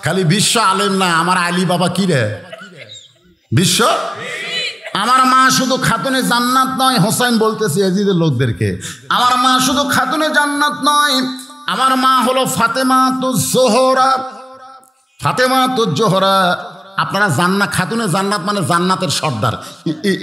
খালি বিশ্ব আলেম না, আমার আলী বাবা কি রে? বিশ্ব? আমার মা শুধু খাতুনে জান্নাত নয়, হোসাইন বলতেছে এজিদের লোকদেরকে। আমার মা শুধু খাতুনে জান্নাত নয়, আমার মা হলো ফাতেমা তো জোহরা। ফাতেমা তো জোহরা, আপনারা জান্নাত খাতুনে জান্নাত মানে জান্নাতের সর্দার।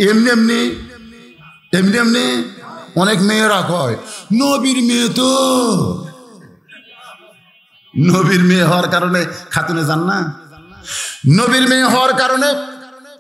এমনি এমনি এমনি এমনি অনেক মেয়েরা কয়, নবীর মেয়ে তো নবীর মেয়ে হওয়ার কারণে খাতুনে যান না। নবীর মেয়ে হওয়ার কারণে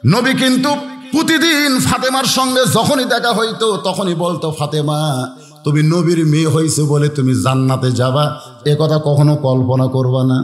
নবী কিন্তু প্রতিদিন ফাতেমার সঙ্গে যখনই দেখা হইতো, তখনই বলতো, ফাতেমা, তুমি নবীর মেয়ে হয়েছে বলে তুমি জান্নাতে যাবা? এ কথা কখনো কল্পনা করবা না।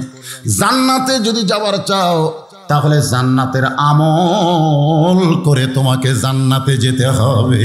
জান্নাতে যদি যাওয়ার চাও, তাহলে জান্নাতের আমল করে তোমাকে জান্নাতে যেতে হবে।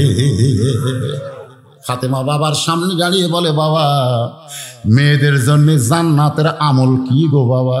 ফাতেমা বাবার সামনে দাঁড়িয়ে বলে, বাবা, মেয়েদের জন্য জান্নাতের আমল কি গো বাবা?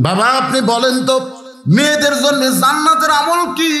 বাবা, আপনি বলেন তো, মেয়েদের জন্য জান্নাতের আমল কি?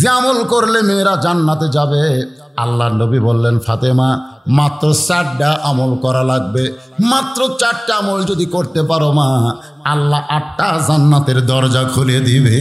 যে আমল করলে মেয়েরা জান্নাতে যাবে? আল্লাহ নবী বললেন, ফাতেমা, মাত্র চারটা আমল করা লাগবে। মাত্র চারটা আমল যদি করতে পারো মা, আল্লাহ আটটা জান্নাতের দরজা খুলে দিবে।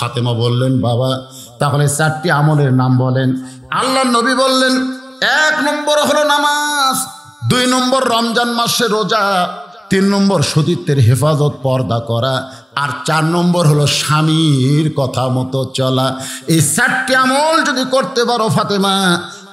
ফাতেমা বললেন, বাবা, তাহলে চারটি আমলের নাম বলেন। আল্লাহ নবী বললেন, এক নম্বর হলো নামাজ, দুই নম্বর রমজান মাসে রোজা, তিন নম্বর সতীত্বের হেফাজত, পর্দা করা, আর চার নম্বর হলো স্বামীর কথা মতো চলা। এই চারটি আমল যদি করতে পারো ফাতেমা,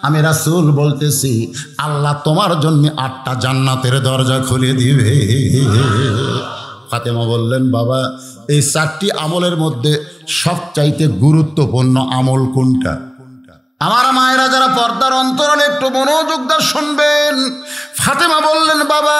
আমি রাসুল বলতেছি, আল্লাহ তোমার জন্য আটটা জান্নাতের দরজা খুলে দিবে। ফাতেমা বললেন, বাবা, এই চারটি আমলের মধ্যে সবচাইতে গুরুত্বপূর্ণ আমল কোনটা? আমার মায়েরা যারা পর্দার অন্তরণ একটু মনোযোগ দিয়ে শুনবেন, ফাতেমা বললেন, বাবা,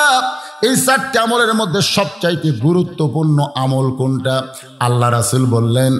এই চারটি আমলের মধ্যে সবচাইতে গুরুত্বপূর্ণ আমল কোনটা? আল্লাহ রাসুল বললেন,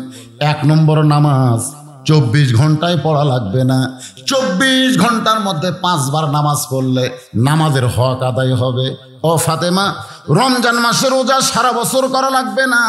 এক নম্বর নামাজ, চব্বিশ ঘন্টায় পড়া লাগবে না। চব্বিশ ঘণ্টার মধ্যে পাঁচবার নামাজ পড়লে নামাজের হক আদায় হবে। ও ফাতেমা, রমজান মাসের রোজা সারা বছর করা লাগবে না।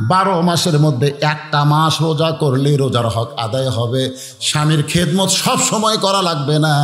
বারো মাসের মধ্যে একটা মাস রোজা করলে রোজার হক আদায় হবে। স্বামীর খেদমত সব সময় করা লাগবে না।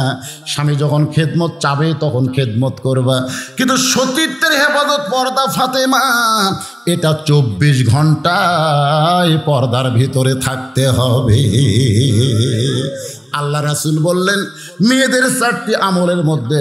স্বামী যখন খেদমত চাবে, তখন খেদমত করবা। কিন্তু সতীত্বের হেফাজত পর্দা ফাতেমা, এটা চব্বিশ ঘন্টায় পর্দার ভিতরে থাকতে হবে। আল্লাহ রাসুল বললেন, মেয়েদের চারটি আমলের মধ্যে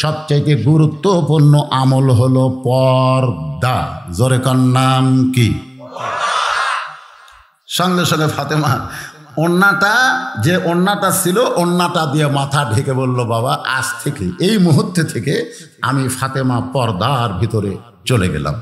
সবচাইতে গুরুত্বপূর্ণ আমল হলো পর্দা। জরেকর নাম কি? সঙ্গে সঙ্গে ফাতেমা অন্যটা যে অন্যটা ছিল অন্যটা দিয়ে মাথা ঢেকে বলল, বাবা, আজ থেকে, এই মুহূর্তে থেকে আমি ফাতেমা পর্দার ভিতরে চলে গেলাম।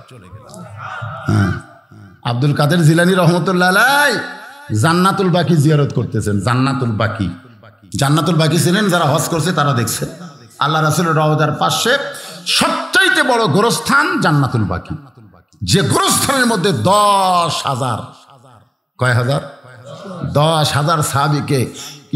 হ্যাঁ। আব্দুল কাদের জিলানি রহমতুল্লাহ জান্নাতুল বাকি জিয়ারত করতেছেন, জান্নাতুল বাকি। জান্নাতুল বাকি ছিলেন, যারা হজ করছে তারা দেখছে। আল্লাহ রাসুলের রওজার পাশে সবচাইতে বড় গোরস্থান জান্নাতুল বাকি। যে গোরস্থানের মধ্যে দশ হাজার, কয় হাজার? দশ হাজার সাহাবিকে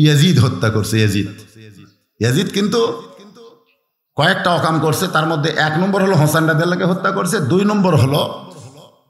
ইয়াজিদ হত্যা করছে, ইয়াজিদ। ইয়াজিদ কিন্তু কয়েকটা অকাম করছে, তার মধ্যে এক নম্বর হলো হোসেন রাদেল্লাকে হত্যা করছে, দুই নম্বর হলো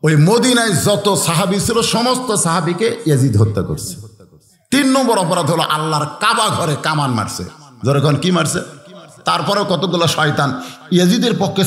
ওই মদিনায় যত সাহাবি ছিল, সমস্ত সাহাবিকে ইয়াজিদ হত্যা করছে। তিন নম্বর অপরাধ হলো আল্লাহর কাবা ঘরে কামান মারছে। যখন কি মারছে? তারপরেও কতগুলো শয়তান ইয়াজিদের পক্ষে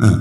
হ্যাঁ।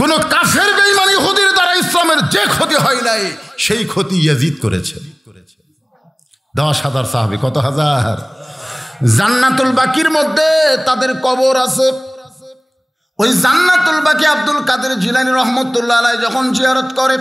কোন কাফের বেইমানি হুদির দ্বারা ইসলামের যে ক্ষতি হয় নাই, সেই ক্ষতি ইয়াজিদ করেছে। দশ হাজার সাহাবি, কত হাজার? জান্নাতুল বাকির মধ্যে তাদের কবর আছে। ওই জান্নাতুল বাকি আব্দুল কাদের জিলানি রহমতুল্লাহ যখন জিয়ারত করে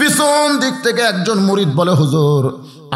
পিছন দিক থেকে একজন মুরিদ বলে হুজুর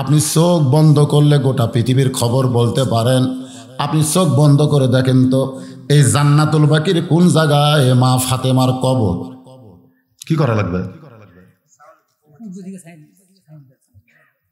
আপনি চোখ বন্ধ করলে গোটা পৃথিবীর খবর বলতে পারেন। আপনি চোখ বন্ধ করে দেখেন তো এই জান্নাতুল বাকির কোন জায়গায় মা ফাতেমার কবর? কি করা লাগবে?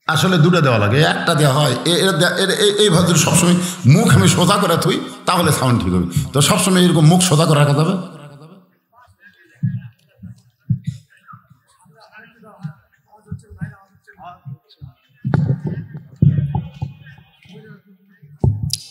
আসলে দুটো দেওয়া লাগে একটা দেওয়া হয়। এই ভদ্র সবসময় মুখ আমি সোজা করে থুই তাহলে সাউন্ড ঠিক হবে। তো সবসময় এরকম মুখ সোজা করে রাখা যাবে?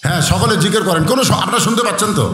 হ্যাঁ সকলে জিজ্ঞের করেন। কোনো আপনারা শুনতে পাচ্ছেন তো?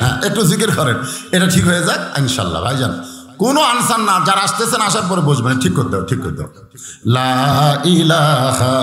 হ্যাঁ একটু জিজ্ঞের করেন। এটা ঠিক হয়ে যাক, ইনশাল্লাহ, ভাইজান। কোনো আনসার না, যারা আসতেছেন আসার পরে বসবেন। ঠিক করে দাও ঠিক করে দাও লা ইলাহা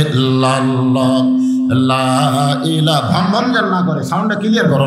ইল্লাল্লাহ, লা ইলা ভম ভম যেন না করে সাউন্ডটা ক্লিয়ার করো।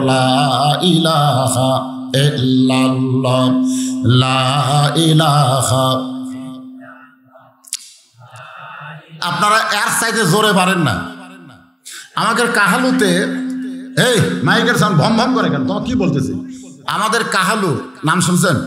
আপনারা এর সাইডে জোরে পারেন না। আমাদের কাহালুতে এই মাইকের সাউন্ড ভম ভম করে কেন? তোমার কি বলতেছি? আমাদের কাহালু নাম শুনছেন?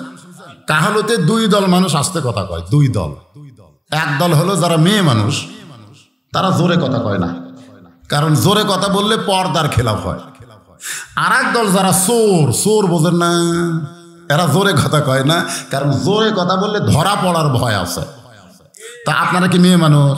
কাহালুতে দুই দল মানুষ আসতে কথা কয় দুই দল। এক দল হলো যারা মেয়ে মানুষ তারা জোরে কথা কয় না। কারণ জোরে কথা বললে পর্দার খেলাফ হয়। আর এক দল যারা চোর চোর বোঝেন না এরা জোরে কথা কয় না কারণ জোরে কথা বললে ধরা পড়ার ভয় আছে। তা আপনারা কি মেয়ে মানুষ?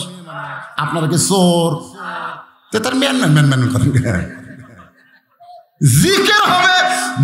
আপনারা কি চোর? তার ম্যান করেন জিকের হবে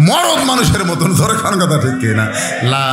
মরদ মানুষের মতন ধরে খান কথা ঠিক কিনা? লা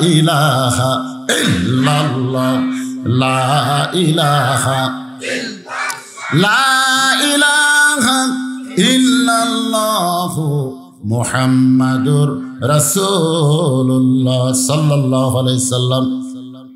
ইলাহা ইল্লাল্লাহ, লা সাল্লাম।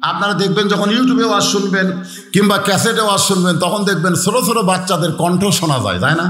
আপনারা দেখবেন যখন ইউটিউবে ওয়াজ শুনবেন কিংবা ক্যাসেটে ওয়াজ শুনবেন, তখন দেখবেন ছোট ছোট বাচ্চাদের কণ্ঠ শোনা যায়, তাই না?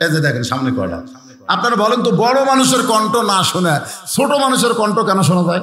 এই যে দেখেন, সামনে কয়টা? আপনারা বলেন তো, বড় মানুষের কণ্ঠ না শোনে ছোট মানুষের কণ্ঠ কেন শোনা যায়?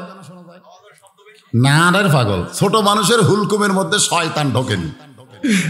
না রে পাগল। ছোট মানুষের হুলকুমের মধ্যে শয়তান ঢোকেনি।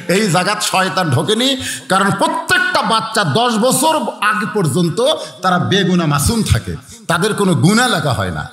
এই জায়গাত শয়তান ঢোকেনি, কারণ প্রত্যেকটা বাচ্চা দশ বছর আগে পর্যন্ত তারা বেগুনা মাসুম থাকে। তাদের কোনো গুণা লেখা হয় না।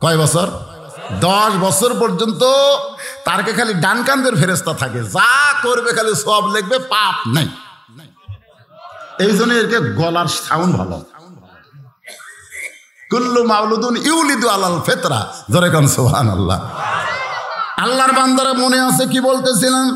কয় বছর? দশ বছর পর্যন্ত তারকে খালি ডানকানদের ফেরেস্তা থাকে। যা করবে খালি সব লিখবে, পাপ নাই। এই জন্য এরকে গলার সাউন্ড ভালো। কুল্লু মাউলুদুন ইউলিদু আলাল ফেতরা। জোরে কান সোহান আল্লাহ আল্লাহর বান্দারা মনে আছে কি বলতেছিলাম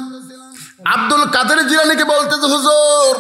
আব্দুল কাদের জিলানিকে বলতেছে, হুজুর,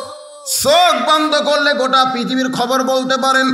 চোখ বন্ধ করলে গোটা পৃথিবীর খবর বলতে পারেন।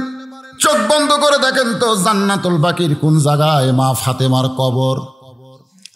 চোখ বন্ধ করে দেখেন তো জান্নাতুল বাকির কোন জায়গায় মা ফাতেমার কবর।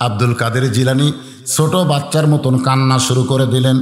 আব্দুল কাদের জিলানি ছোট বাচ্চার মতন কান্না শুরু করে দিলেন।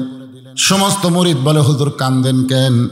সমস্ত মরিদ বলে, হুজুর, কান্দেন কেন?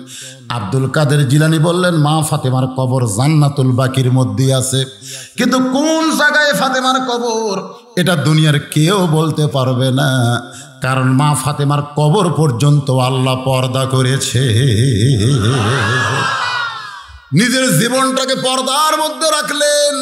আব্দুল কাদের জিলানি বললেন, মা ফাতেমার কবর জান্নাতুল বাকির মধ্যে আছে। কিন্তু কোন জায়গায় ফাতেমার কবর? এটা দুনিয়ার কেউ বলতে পারবে না। কারণ মা ফাতেমার কবর পর্যন্ত আল্লাহ পর্দা করেছে। নিজের জীবনটাকে পর্দার মধ্যে রাখলেন।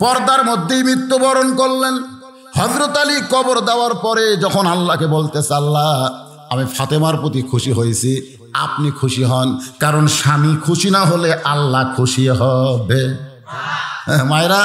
পর্দার মধ্যেই মৃত্যুবরণ করলেন। হজরত আলী কবর দেওয়ার পরে যখন আল্লাহকে বলতেছে আল্লাহ আমি ফাতেমার প্রতি খুশি হয়েছি। আপনি খুশি হন কারণ স্বামী খুশি না হলে আল্লাহ খুশি হবে। হ্যাঁ, মায়েরা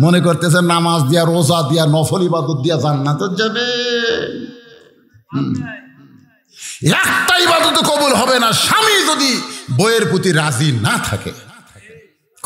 মনে করতেছে নামাজ দিয়া রোজা দিয়া নফল ইবাদত দিয়া জান্নাত যাবে। একটা ইবাদত কবুল হবে না। স্বামী যদি বইয়ের প্রতি রাজি না থাকে।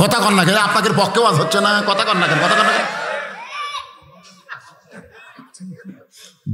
কথা কন না কেন? আপনাদের পক্ষে ওয়াজ হচ্ছে না। কথা কন না কেন? কথা কন না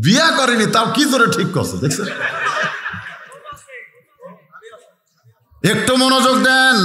বিয়া করেনি, তাও কি করে ঠিক করছে, দেখছেন? একটু মনোযোগ দেন।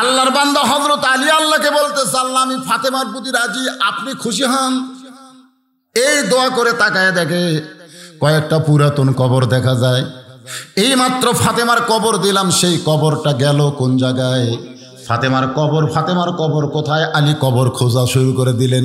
আল্লাহর বান্দা হজরত আলী আল্লাহকে বলতেছে, আল্লাহ, আমি ফাতেমার প্রতি রাজি, আপনি খুশি হন? এই দোয়া করে তাকায় দেখে কয়েকটা পুরাতন কবর দেখা যায়। এই মাত্র ফাতেমার কবর দিলাম, সেই কবরটা গেল কোন জায়গায়? ফাতেমার কবর ফাতেমার কবর কোথায়? আলী কবর খোঁজা শুরু করে দিলেন।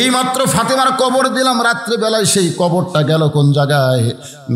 এই মাত্র ফাতেমার কবর দিলাম, রাত্রিবেলায় সেই কবরটা গেল কোন জায়গায়?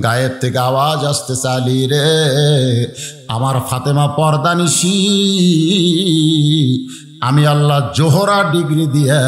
গায়ের থেকে আওয়াজ আসতেছে, আলী রে, আমার ফাতেমা পর্দানিসি আমি আল্লাহ জোহরা ডিগ্রি দিয়া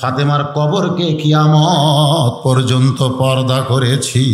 ফাতেমার কবরকে কিয়ামত পর্যন্ত পর্দা করেছি।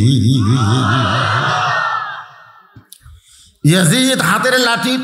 ইয়াজিদ হাতের লাঠি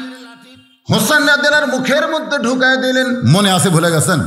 হোসেন রাদের মুখের মধ্যে ঢুকায় দিলেন। মনে আছে, ভুলে গেছেন?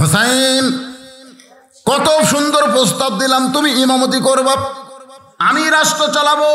হোসাইন, কত সুন্দর প্রস্তাব দিলাম, তুমি ইমামতি করবা, আমি রাষ্ট্র চালাবো।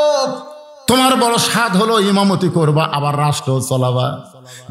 তোমার বড় স্বাদ হলো ইমামতি করবা, আবার রাষ্ট্র চালাবা।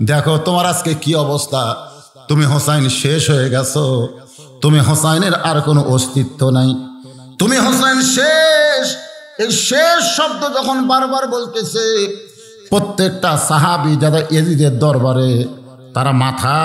দেখো, তোমার আজকে কি অবস্থা? তুমি হোসাইন শেষ হয়ে গেছো। তুমি হোসাইনের আর কোনো অস্তিত্ব নাই। তুমি হোসাইন শেষ। এই শেষ শব্দ যখন বারবার বলতেছে, প্রত্যেকটা সাহাবি যারা এজিদের দরবারে, তারা মাথা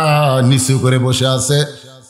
নিচু করে বসে আছে,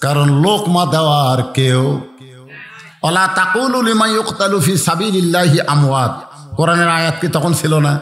কারণ লোকমা দেওয়ার কেউ। অলা তাকুলুল ইমা ইউকতালু ফি সাবিলিল্লাহি আমওয়াত। কোরআনের আয়াত কি তখন ছিল না?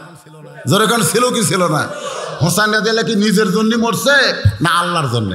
জোরে কোন ছিল কি ছিল না? হোসেন দিলে কি নিজের জন্য মরছে না আল্লাহর জন্য?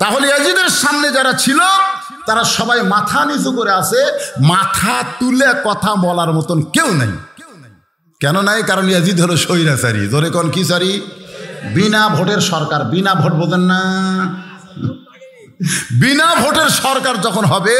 তাহলে এজিদের সামনে যারা ছিল তারা সবাই মাথা নিচু করে আছে, মাথা তুলে কথা বলার মতন কেউ নাই। কেন নাই? কারণ ইয়াজিদ হলো স্বৈরাচারী। জোরে কোন কি সারি বিনা ভোটের সরকার, বিনা ভোট বোঝেন না। বিনা ভোটের সরকার যখন হবে,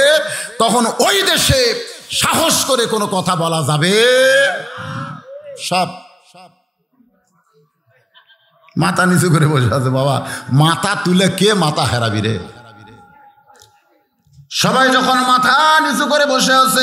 তখন ওই দেশে সাহস করে কোনো কথা বলা যাবে। সব। মাথা নিচু করে বসে আছে, বাবা। মাথা তুলে কে মাথা হেরাবি রে? সবাই যখন মাথা নিচু করে বসে আছে,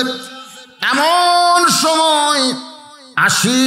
এমন সময় আশি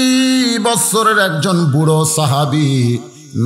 বছরের একজন বুড়ো সাহাবি,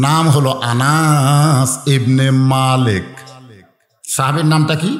নাম হলো আনাস ইবনে মালিক। সাহাবির নামটা কি?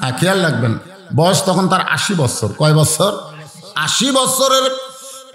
হ্যাঁ খেয়াল রাখবেন, বয়স তখন তার আশি বছর কয় বছর আশি বছরের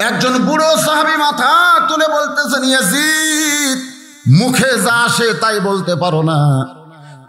একজন বুড়ো সাহাবি মাথা তুলে বলতেছেন, ইয়াজিদ, মুখে যা আসে তাই বলতে পারো না।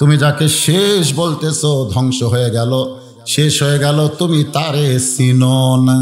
তুমি যাকে শেষ বলতেছো ধ্বংস হয়ে গেল। শেষ হয়ে গেল, তুমি তারে চিনো না।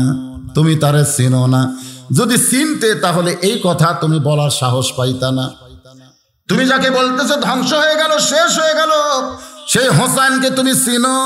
তুমি তারে চিনো না। যদি চিনতে, তাহলে এই কথা তুমি বলার সাহস পাইতা না। তুমি যাকে বলতেছো ধ্বংস হয়ে গেল, শেষ হয়ে গেল, সেই হোসাইনকে তুমি চিনো।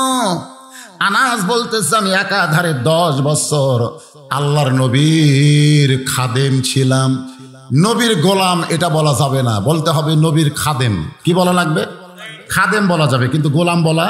আনাস বলতেছে, আমি একাধারে দশ বছর আল্লাহর নবীর খাদেম ছিলাম। নবীর গোলাম, এটা বলা যাবে না। বলতে হবে নবীর খাদেম। কি বলা লাগবে? খাদেম বলা যাবে, কিন্তু গোলাম বলা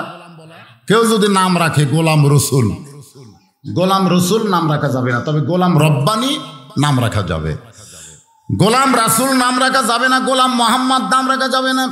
কেউ যদি নাম রাখে গোলাম রসুল। গোলাম রসুল নাম রাখা যাবে না, তবে গোলাম রব্বানি নাম রাখা যাবে। গোলাম রাসুল নাম রাখা যাবে না, গোলাম মোহাম্মদ নাম রাখা যাবে না।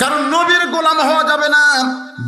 কারণ নবীর গোলাম হওয়া যাবে না।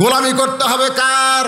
গোলামি করতে হবে কার?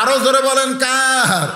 আরও জোরে বলেন কার?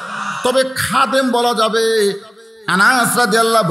তবে খাদেম বলা যাবে। আনাস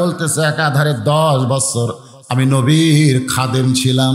বলতেছে, একাধারে দশ বছর আমি নবীর খাদেম ছিলাম।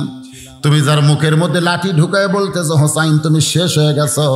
তুমি যার মুখের মধ্যে লাঠি ঢুকায় বলতেছো, হোসাইন, তুমি শেষ হয়ে গেছো।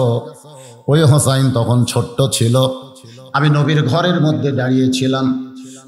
ওই হোসাইন তখন ছোট্ট ছিল। আমি নবীর ঘরের মধ্যে দাঁড়িয়েছিলাম।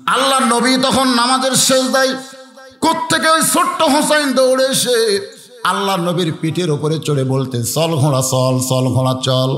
আল্লাহ নবী তখন নামাজের শেষ দেয় কোত্থেকে ওই ছোট্ট হোসাইন দৌড়ে এসে আল্লাহ নবীর পিঠের ওপরে চড়ে বলতে, চল ঘোড়া, চল চল ঘোড়া, চল।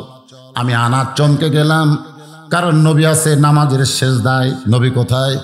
আমি আনার চমকে গেলাম। কারণ নবী আছে নামাজের শেষ দায় নবী কোথায়?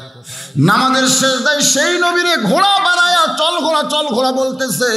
নামাজের শেষ দায় সেই নবীরে ঘোড়া বানায়া চল ঘোড়া চল ঘোড়া বলতেছে,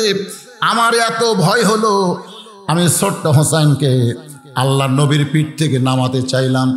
আমার এত ভয় হলো, আমি ছোট্ট হোসাইনকে আল্লাহ নবীর পিঠ থেকে নামাতে চাইলাম।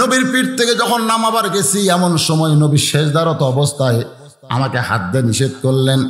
নবীর পিঠ থেকে যখন নামাবার গেছি, এমন সময় নবী শেষদারত অবস্থায় আমাকে হাত দিয়ে নিষেধ করলেন।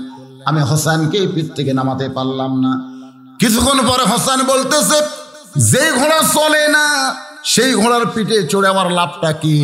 আমি হোসাইনকে পিঠ থেকে নামাতে পারলাম না। কিছুক্ষণ পরে হোসাইন বলতেছে, যে ঘোড়া চলে না, সেই ঘোড়ার পিঠে চড়ে আমার লাভটা কি?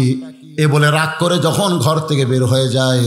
এ বলে রাগ করে যখন ঘর থেকে বের হয়ে যায়,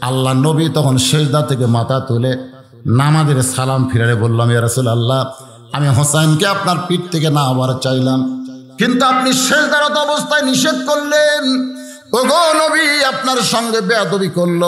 আল্লাহ নবী তখন শেষদা থেকে মাথা তুলে নামাজের সালাম ফিরারে বললাম ইয়ারসুল আল্লাহ আমি হোসাইনকে আপনার পিঠ থেকে না আবার চাইলাম। কিন্তু আপনি শেষদারত অবস্থায় নিষেধ করলেন। ও গো নবী, আপনার সঙ্গে বেয়াদবি করল।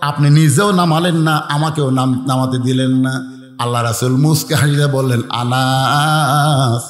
আপনি নিজেও নামালেন না, আমাকেও নাম নামাতে দিলেন না। আল্লাহ রাসুল মুসকে হাসিয়ে বললেন, আনাস,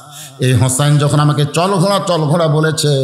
এই হোসাইন যখন আমাকে চল ঘোড়া চল ঘোড়া বলেছে,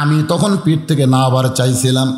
আমি তখন পিঠ থেকে না আবার চাইছিলাম।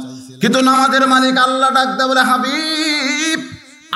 কিন্তু নামাজের মালিক আল্লাহ ডাকতে বলে, হাবিব,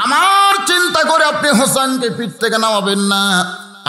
আমার চিন্তা করে আপনি হোসাইনকে পিঠ থেকে নামাবেন না।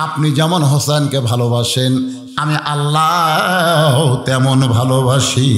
আপনি যেমন হোসাইনকে ভালোবাসেন, আমি আল্লাহ তেমন ভালোবাসি।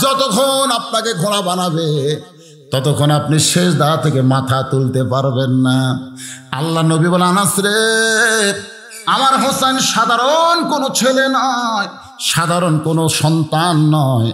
যতক্ষণ আপনাকে ঘোড়া বানাবে ততক্ষণ আপনি শেষ দা থেকে মাথা তুলতে পারবেন না। আল্লাহ নবী বলে আনাস রে, আমার হোসেন সাধারণ কোনো ছেলে নয়, সাধারণ কোনো সন্তান নয়।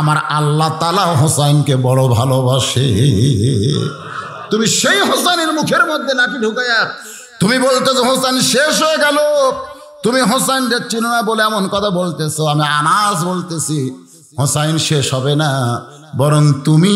আমার আল্লাহ তালা হোসাইনকে বড় ভালোবাসে। তুমি সেই হোসেনের মুখের মধ্যে লাঠি ঢুকাইয়া তুমি বলতেছো হোসেন, শেষ হয়ে গেল। তুমি হোসাইন চিনো না বলে এমন কথা বলতেছো। আমি আনাস বলতেছি হোসাইন শেষ হবে না। বরং তুমি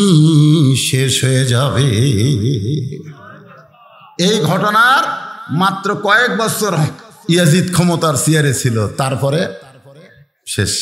শেষ হয়ে যাবে। এই ঘটনার মাত্র কয়েক বছর ইয়াজিদ ক্ষমতার সিয়ারে ছিল, তারপরে শেষ।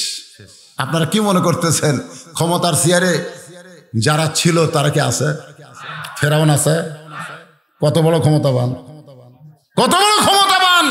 আপনারা কি মনে করতেছেন, ক্ষমতার সিয়ারে যারা ছিল তারা কি আছে? ফেরাউন আছে। কত বড় ক্ষমতাবান? কত বড় ক্ষমতাবান!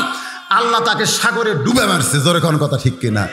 আল্লাহ তাকে সাগরে ডুবে মারছে, জোরে কোন কথা ঠিক কিনা?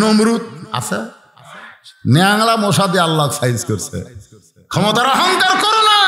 নমরুদ আছে? ন্যাংলা মশা দিয়ে আল্লাহ সাইজ করছে। ক্ষমতার অহংকার করো না।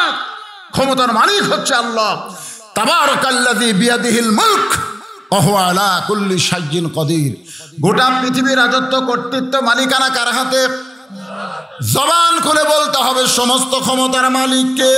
ক্ষমতার মালিক হচ্ছে আল্লাহ। তাবারকাল্লাযী বিয়াদিহিল মুলক আলা কুল্লি শাইইন কদির। গোটা পৃথিবীর রাজত্ব, কর্তৃত্ব, মালিকানা কার হাতে? জবান খুলে বলতে হবে, সমস্ত ক্ষমতার মালিককে।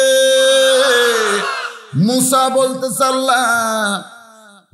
মুসা বলতে আল্লাহ,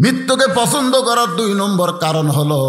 মৃত্যুকে পছন্দ করার দুই নম্বর কারণ হলো,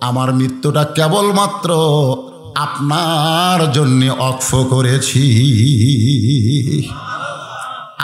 আমার মৃত্যুটা কেবলমাত্র আপনার জন্য অক্ষ করেছি।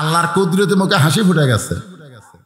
আল্লাহর কুদরতি মুখে হাসি ফুটে গেছে।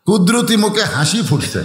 কুদরতি মুখে হাসি ফুটছে।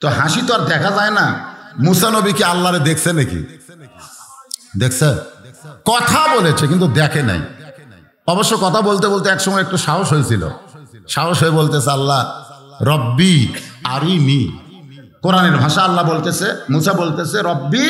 তো হাসি তো আর দেখা যায় না। মুসা নবী কি আল্লাহরে দেখছে নাকি? দেখছে? কথা বলেছে, কিন্তু দেখে নাই। অবশ্য কথা বলতে বলতে একসময় একটু সাহস হয়েছিল। সাহস হয়ে বলতেছে আল্লাহ, রব্বি আরিনি। কোরআনের ভাষা আল্লাহ বলতেছে, মুসা বলতেছে, রব্বি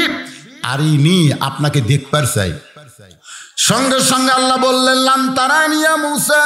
আরিনি আপনাকে দেখবার চাই। সঙ্গে সঙ্গে আল্লাহ বললেন লাম তারানিয়া মুসা,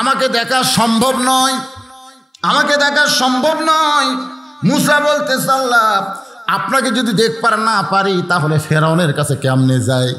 আমাকে দেখা সম্ভব নয়, আমাকে দেখা সম্ভব নয়। মুসা বলতে আল্লাহ আপনাকে যদি দেখবার না পারি, তাহলে ফেরাউনের কাছে কেমনে যায়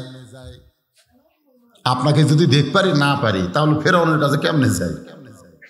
আপনাকে যদি দেখপারি না পারি, তাহলে ফেরাউনের কাছে কেমনে যায়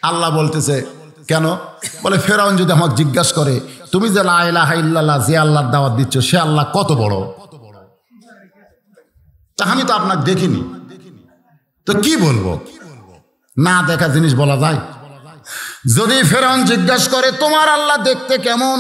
আল্লাহ বলতেছে কেন? বলে, ফেরাউন যদি আমাকে জিজ্ঞাসা করে, তুমি যে ইল্লাল্লাহ যে আল্লাহর দাওয়াত দিচ্ছ, সে আল্লাহ কত বড়? তা আমি তো আপনাকে দেখিনি। তো কি বলব? না দেখা জিনিস বলা যায়। যদি ফেরাউন জিজ্ঞাসা করে, তোমার আল্লাহ দেখতে কেমন?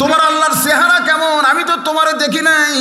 তোমার আল্লাহর চেহারা কেমন? আমি তো তোমারে দেখি নাই।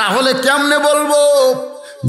তাহলে কেমনে বলব?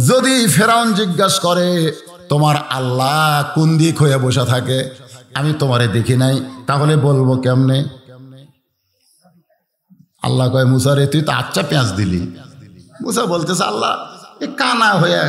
যদি ফেরাউন জিজ্ঞাসা করে, তোমার আল্লাহ কোন দিক হয়ে বসে থাকে? আমি তোমারে দেখি নাই, তাহলে বলব কেমনে? আল্লাহ কয় মুসারে তুই তো আচ্ছা পেঁয়াজ দিলি। মুসা বলতেছে, আল্লাহ, এ কানা হয়ে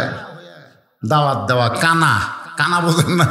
দাওয়াত দেওয়া, কানা। কানা বোঝেন না,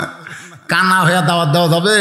কানা হয়ে দাওয়াত দেওয়া যাবে?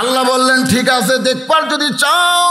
আল্লাহ বললেন, ঠিক আছে, দেখবার যদি চাও,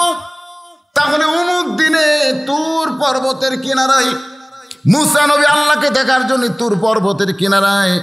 তাহলে অমুক দিনে তুর পর্বতের কিনারায়, মুসা নবী আল্লাহকে দেখার জন্য তুর পর্বতের কিনারায়,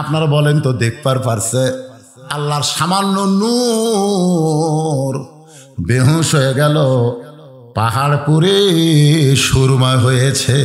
আপনারা বলেন তো দেখবার পারছে? আল্লাহর সামান্য নূর বেহুশ হয়ে গেল। পাহাড় পুরে সুরমা হয়েছে।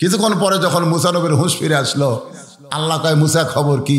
কিছুক্ষণ পরে যখন মুসা নবীর হুঁশ ফিরে আসলো, আল্লাহ কয়, মুসা, খবর কি?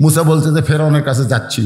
মুসা বলছে যে, ফেরাউনের কাছে যাচ্ছি।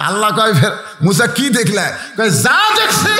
আল্লাহ কয়, ফের, মুসা কি দেখলে? কয়, যা দেখছি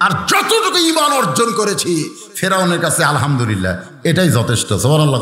আর যতটুকু ইমান অর্জন করেছি ফেরাউনের কাছে আলহামদুলিল্লাহ, এটাই যথেষ্ট আল্লাহ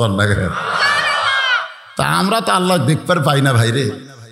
তা আমরা তো আল্লাহ দেখবার পাই না ভাইরে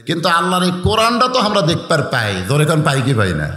কিন্তু আল্লাহর এই কোরআনটা তো আমরা দেখবার পাই ধরে কারণ পাই কি পাই না?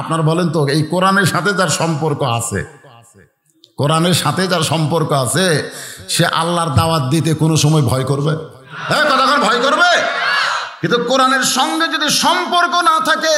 আপনার বলেন তো, এই কোরআনের সাথে যার সম্পর্ক আছে? কোরআনের সাথে যার সম্পর্ক আছে, সে আল্লাহর দাওয়াত দিতে কোনো সময় ভয় করবে? হ্যাঁ কতক্ষণ ভয় করবে? কিন্তু কোরআনের সঙ্গে যদি সম্পর্ক না থাকে,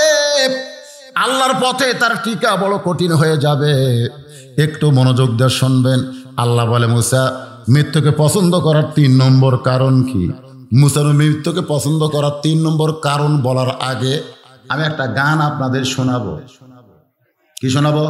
আল্লাহর পথে তার টিকা বড় কঠিন হয়ে যাবে। একটু মনোযোগ দিয়ে শুনবেন। আল্লাহ বলে, মুসা, মৃত্যুকে পছন্দ করার তিন নম্বর কারণ কি? মুসার মৃত্যুকে পছন্দ করার তিন নম্বর কারণ বলার আগে আমি একটা গান আপনাদের শোনাবো। কি শোনাবো?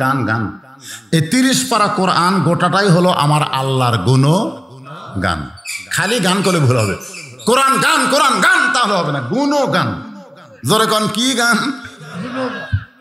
গান গান। এই তিরিশ পারা কোরআন গোটাটাই হলো আমার আল্লাহর গুণ গান খালি গান করলে ভুল হবে। কোরআন গান কোরআন গান, তাহলে হবে না। গুণ গান জোরে কন, কি গান?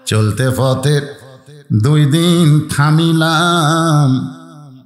চলতে পথে দুই দিন থামিলাম।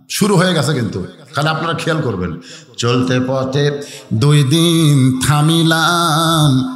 শুরু হয়ে গেছে কিন্তু। খালি আপনারা খেয়াল করবেন। চলতে পথে দুই দিন থামিলাম।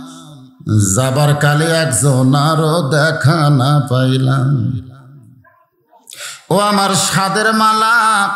যাবার কালে একজন আরও দেখা না পাইলাম। ও আমার সাদের মালা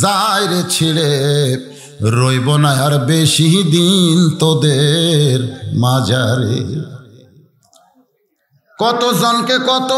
যায় রে ছিঁড়ে। রইব না আর বেশি দিন তোদের মাজারে কতজনকে কত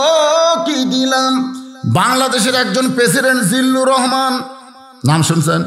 কি দিলাম? বাংলাদেশের একজন প্রেসিডেন্ট জিল্লুর রহমান। নাম শুনছেন?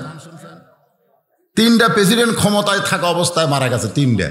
তিনটা প্রেসিডেন্ট ক্ষমতায় থাকা অবস্থায় মারা গেছে, তিনটা।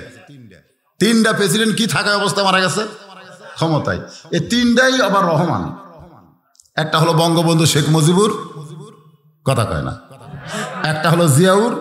তিনটা প্রেসিডেন্ট কি থাকা অবস্থায় মারা গেছে? ক্ষমতায়। এই তিনটাই আবার রহমান। একটা হলো বঙ্গবন্ধু শেখ মুজিবুর, কথা কয় না। একটা হলো জিয়াউর,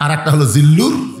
আর একটা হলো জিল্লুর।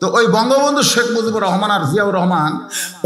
তো ওই বঙ্গবন্ধু শেখ মুজিবুর রহমান আর জিয়াউর রহমান,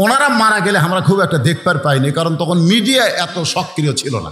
ওনারা মারা গেলে আমরা খুব একটা দেখবার পাইনি, কারণ তখন মিডিয়া এত সক্রিয় ছিল না।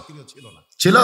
ছিল?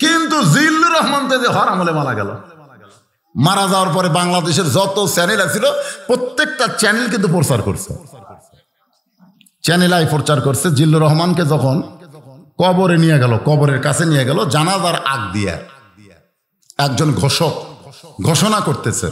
কিন্তু জিল্লুর রহমান তো যে হর আমলে মারা গেল। মারা যাওয়ার পরে বাংলাদেশের যত চ্যানেল আছিল, প্রত্যেকটা চ্যানেল কিন্তু প্রচার করছে। চ্যানেল আই প্রচার করছে, জিল্লুর রহমানকে যখন কবরে নিয়ে গেল, কবরের কাছে নিয়ে গেল, জানাজার আগ দিয়ে। একজন ঘোষক ঘোষণা করতেছে।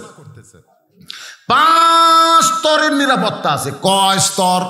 পাঁচ স্তরের নিরাপত্তা আছে। কয় স্তর?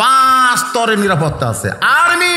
পাঁচ স্তরের নিরাপত্তা আছে। Army,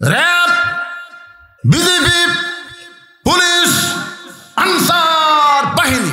RAB BJP police, Ansar বাহিনী,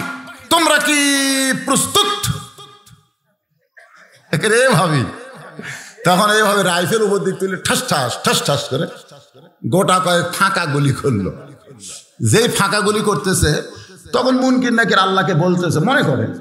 তোমরা কি প্রস্তুত? ভাবি তখন এইভাবে রাইফেল উপর দিক তুলে ঠাস ঠাস ঠাস ঠাস করে গোটা কয়েক ফাঁকা গুলি করল। যেই ফাঁকা গুলি করতেছে তখন মুনকির নাকি আল্লাহকে বলতেছে, মনে করেন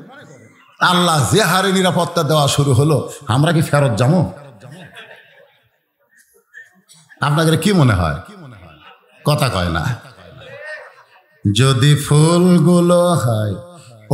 আল্লাহ যে হারে নিরাপত্তা দেওয়া শুরু হলো, আমরা কি ফেরত যাব? আপনাদের কি মনে হয়? কথা কয় না। যদি ফুলগুলো হয়,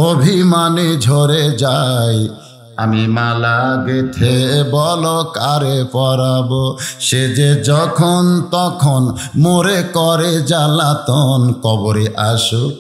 অভিমানে ঝরে যায়, আমি মালা গেথে বলো কারে পরাবো। সে যে যখন তখন মোরে করে জ্বালাতন কবরে আসুক।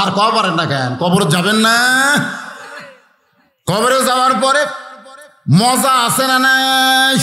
আর কবরেন না কেন? কবরে যাবেন না? কবরে যাওয়ার পরে মজা আছে না নাই?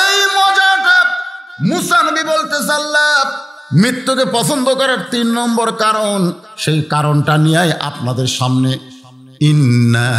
এই মজাটা মুসা নবী বলতে আল্লাহ মৃত্যুকে পছন্দ করার তিন নম্বর কারণ, সেই কারণটা নিয়ে আপনাদের সামনে ইন্না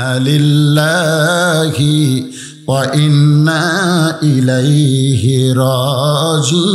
ইলাইহি রাজিউন।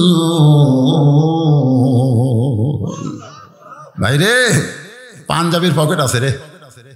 ভাই রে, পাঞ্জাবির পকেট আছে রে,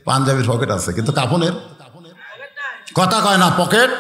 পাঞ্জাবির পকেট আছে, কিন্তু কাপনের কথা কয় না পকেট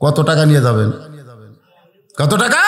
কত টাকা নিয়ে যাবেন? কত টাকা?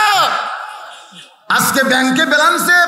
আজকে ব্যাংকে ব্যালেন্সে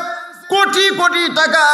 কোটি কোটি টাকা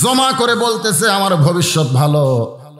জমা করে বলতেছে, আমার ভবিষ্যৎ ভালো,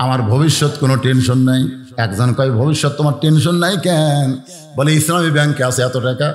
আমার ভবিষ্যৎ কোনো টেনশন নাই। একজন কয়, ভবিষ্যৎ তোমার টেনশন নাই কেন? বলে, ইসলামী ব্যাংকে আছে এত টাকা,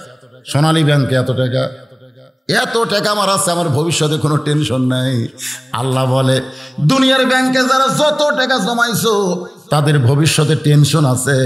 সোনালী ব্যাংকে এত টাকা এত টাকা আমার আছে, আমার ভবিষ্যতে কোনো টেনশন নাই। আল্লাহ বলে, দুনিয়ার ব্যাংকে যারা যত টাকা জমাইছো, তাদের ভবিষ্যতে টেনশন আছে।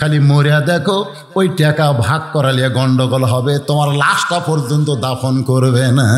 খালি মরিয়া দেখো, ওই টাকা ভাগ করালিয়া গন্ডগোল হবে, তোমার লাশটা পর্যন্ত দাফন করবে না।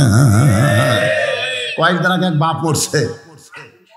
কয়েকদিন আগে বাপ মরছে।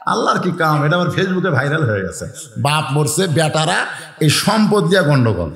আল্লাহর কি কাম? এটা আমার ফেসবুকে ভাইরাল হয়ে গেছে। বাপ মরছে, বেটারা এই সম্পদ দিয়া গন্ডগোল।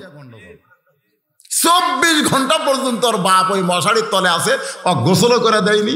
চব্বিশ ঘণ্টা পর্যন্ত ওর বাপ ওই মশারির তলে আছে, ও গোসলও করে দেয়নি,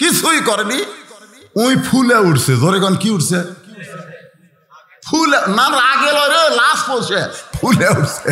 কিছুই করেনি। ওই ফুলে উঠছে ধরে কন কি উঠছে? ফুলে, না আগে লয় লাশ পড়ছে, ফুলে উঠছে।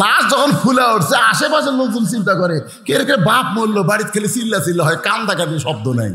লাশ যখন ফুলে উঠছে, আশেপাশের লোকজন চিন্তা করে, কে কে বাপ মরলো, বাড়িতে খেলে চিল্লা চিল্লা হয়, কান্দা কাটি শব্দ নাই।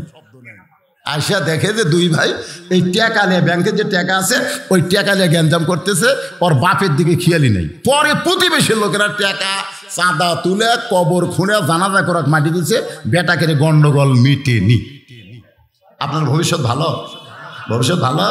আসিয়া দেখে যে দুই ভাই এই টাকা নিয়ে ব্যাংকের যে টাকা আছে, ওই টাকা নিয়ে গ্যাঞ্জাম করতেছে, ওর বাপের দিকে খেয়ালি নেই। পরে প্রতিবেশীর লোকেরা টাকা, চাঁদা তুলে কবর খুঁড়ে জানাজা করার মাটি দিচ্ছে বেটাকে গন্ডগোল মিটেনি। আপনার ভবিষ্যৎ ভালো? ভবিষ্যৎ ভালো?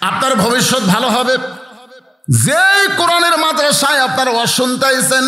আপনার ভবিষ্যৎ ভালো হবে? যেই কোরআনের মাদ্রাসায় আপনার অসন্তাইছেন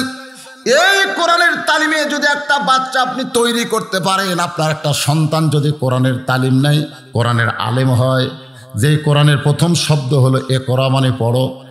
এই কোরআনের তালিমে যদি একটা বাচ্চা আপনি তৈরি করতে পারেন, আপনার একটা সন্তান যদি কোরআনের তালিম নেয়, কোরআনের আলেম হয় যে কোরআনের প্রথম শব্দ হলো, এ কোরআ মানে পড়ো।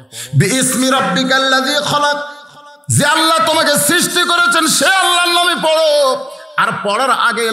খলাক। যে আল্লাহ তোমাকে সৃষ্টি করেছেন, সে আল্লাহর নামে পড়ো। আর পড়ার আগে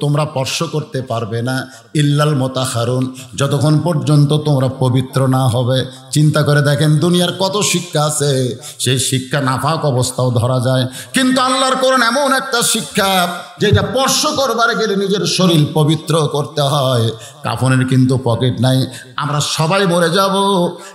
তোমরা স্পর্শ করতে পারবে না। ইল্লাল মোতাহারুন যতক্ষণ পর্যন্ত তোমরা পবিত্র না হবে। চিন্তা করে দেখেন দুনিয়ার কত শিক্ষা আছে। সেই শিক্ষা নাফাক অবস্থাও ধরা যায়। কিন্তু আল্লাহর করুন এমন একটা শিক্ষা যেটা স্পর্শ করবার গেলে নিজের শরীর পবিত্র করতে হয়। কাফনের কিন্তু পকেট নাই। আমরা সবাই মরে যাব।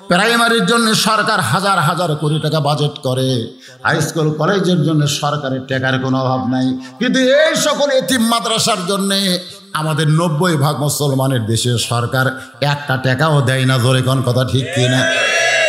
প্রাইমারির জন্য সরকার হাজার হাজার কোটি টাকা বাজেট করে। হাই স্কুল, কলেজের জন্য সরকারের টাকার কোনো অভাব নাই। কিন্তু এই সকল এতিম মাদ্রাসার জন্যে আমাদের নব্বই ভাগ মুসলমানের দেশে সরকার একটা টাকাও দেয় না, জোরে কোন কথা ঠিক কিনা?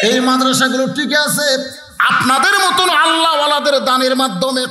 এই মাদ্রাসাগুলো ঠিক আছে। আপনাদের মতন আল্লাহওয়ালাদের দানের মাধ্যমে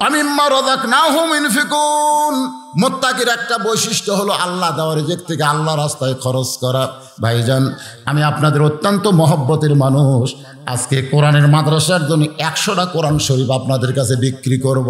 আমি রদাক না হুম ইনফিকুন মোত্তাকির একটা বৈশিষ্ট্য হলো আল্লাহ দেওয়ার রেজেক থেকে আল্লাহ রাস্তায় খরচ করা ভাইজান, আমি আপনাদের অত্যন্ত মহব্বতের মানুষ আজকে কোরআনের মাদ্রাসার জন্য একশোটা কোরআন শরীফ আপনাদের কাছে বিক্রি করব।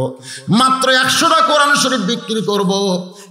মাত্র একশোটা কোরআন শরীফ বিক্রি করব।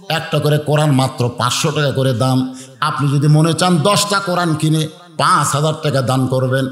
একটা করে কোরআন মাত্র পাঁচশো টাকা করে দাম আপনি যদি মনে চান দশটা কোরআন কিনে পাঁচ হাজার টাকা দান করবেন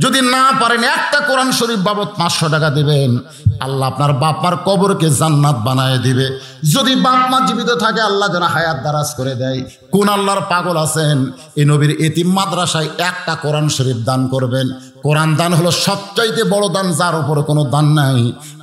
যদি না পারেন, একটা কোরআন শরীফ বাবদ পাঁচশো টাকা দিবেন। আল্লাহ আপনার বাপমার কবরকে জান্নাত বানায় দিবে। যদি বাপমা জীবিত থাকে, আল্লাহ যেন হায়াত দারাজ করে দেয়। কোন আল্লাহর পাগল আছেন? এ নবীর এতিম মাদ্রাসায় একটা কোরআন শরীফ দান করবেন। কোরআন দান হলো সবচাইতে বড় দান, যার উপরে কোনো দান নাই।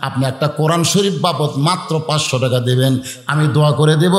আপনি একটা কোরআন শরীফ বাবদ মাত্র পাঁচশো টাকা দেবেন। আমি দোয়া করে দেব,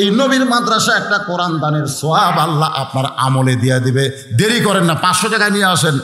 এই নবীর মাদ্রাসা একটা কোরআন দানের সোয়াব আল্লাহ আপনার আমলে দিয়ে দিবে। দেরি করেন না, পাঁচশো টাকা নিয়ে আসেন।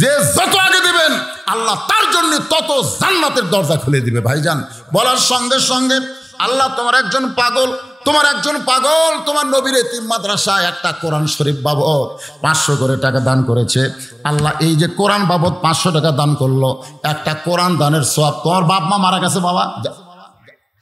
যে যত আগে দেবেন, আল্লাহ তার জন্য তত জান্নাতের দরজা খুলে দিবে, ভাইজান। বলার সঙ্গে সঙ্গে আল্লাহ তোমার একজন পাগল তোমার একজন পাগল, তোমার নবীর এতিম মাদ্রাসায় একটা কোরআন শরীফ বাবদ পাঁচশো করে টাকা দান করেছে। আল্লাহ, এই যে কোরআন বাবদ পাঁচশো টাকা দান করল, একটা কোরআন দানের সব তোমার বাপ মা মারা গেছে বাবা?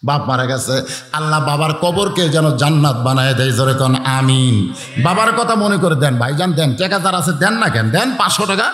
বাপ মারা গেছে। আল্লাহ, বাবার কবরকে যেন জান্নাত বানায় দেয়, জোরে আমিন। বাবার কথা মনে করে দেন, ভাইজান, দেন, টাকা যারা আছে, দেন না কেন? দেন পাঁচশো টাকা।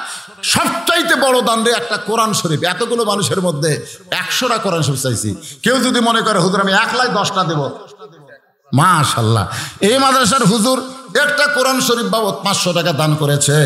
সবচাইতে বড় দান রে একটা কোরআন শরীফ। এতগুলো মানুষের মধ্যে একশোটা কোরআন শরীফ চাইছি। কেউ যদি মনে করে, হুজুর, আমি এক লাখ দশটা দেবো। মাশাল্লাহ এই মাদ্রাসার হুজুর একটা কোরআন শরীফ বাবদ পাঁচশো টাকা দান করেছে।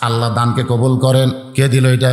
আল্লাহ দানকে কবুল করেন। কে দিল এটা?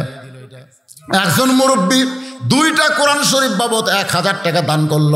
একজন মুরব্বী দুইটা কোরআন শরীফ বাবদ এক হাজার টাকা দান করল।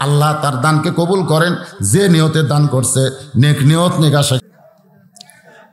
আল্লাহ তার দানকে কবুল করেন। যে নিয়তে দান করছে, নেক নিয়ত নিকাশে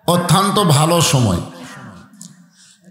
অত্যন্ত ভালো সময়।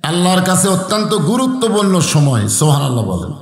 আল্লাহর কাছে অত্যন্ত গুরুত্বপূর্ণ সময় সোহান আল্লাহ বলেন।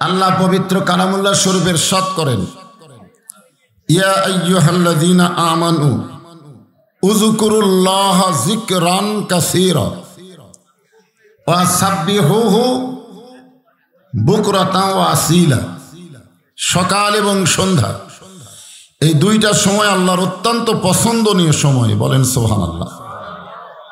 আল্লাহ পবিত্র কালামুল্লাহ শরীফের সৎ করেন। সকাল এবং সন্ধ্যা, এই দুইটা সময় আল্লাহর অত্যন্ত পছন্দনীয় সময়, বলেন সুবহানাল্লাহ।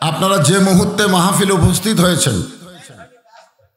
আপনারা যে মুহূর্তে মাহফিল উপস্থিত হয়েছেন,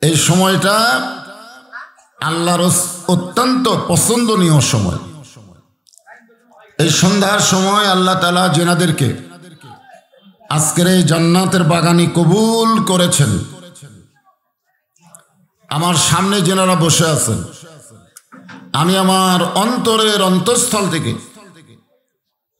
এই সময়টা আল্লাহর অত্যন্ত পছন্দনীয় সময়। এই সন্ধ্যার সময় আল্লাহ তালা জেনাদেরকে আজকের এই জান্নাতের বাগানি কবুল করেছেন। আমার সামনে জেনারা বসে আছেন। আমি আমার অন্তরের অন্তঃস্থল থেকে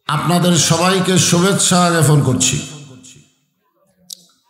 আপনাদের সবাইকে শুভেচ্ছা জ্ঞাপন করছি।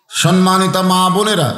সম্মানিতা মা বোনেরা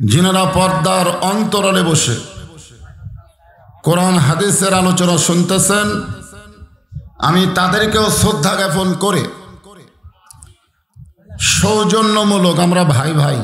যিনারা পর্দার অন্তরালে বসে। কোরআন, হাদিসের আলোচনা শুনতেছেন। আমি তাদেরকেও শ্রদ্ধা জ্ঞাপন করে সৌজন্যমূলক আমরা ভাই ভাই,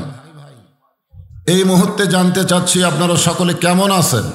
এই মুহূর্তে জানতে চাচ্ছি আপনারা সকলে কেমন আছেন?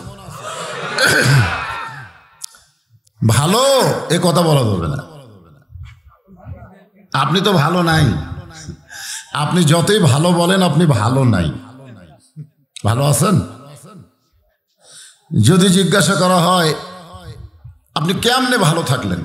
ভালো? এ কথা বলা যাবে না। আপনি তো ভালো নাই। আপনি যতই ভালো বলেন, আপনি ভালো নাই। ভালো আছেন? যদি জিজ্ঞাসা করা হয়, আপনি কেমনে ভালো থাকলেন?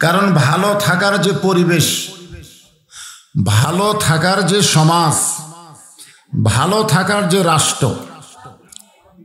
কারণ ভালো থাকার যে পরিবেশ, ভালো থাকার যে সমাজ, ভালো থাকার যে রাষ্ট্র,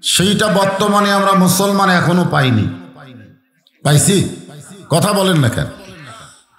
সেইটা বর্তমানে আমরা মুসলমান এখনও পাইনি। পাইছি? কথা বলেন না কেন?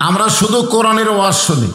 আমরা শুধু কোরআনের ওয়াজ শুনি।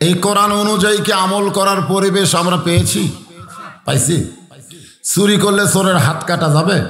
এই কোরআন অনুযায়ী কি আমল করার পরিবেশ আমরা পেয়েছি? পাইছি। চুরি করলে চোরের হাত কাটা যাবে?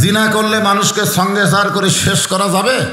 জিনা করলে মানুষকে সঙ্গে সার করে শেষ করা যাবে?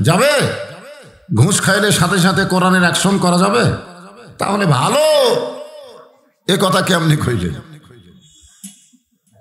যাবে? ঘুষ খাইলে সাথে সাথে কোরআনের অ্যাকশন করা যাবে? তাহলে ভালো। এ কথা কেমনি কইলেন?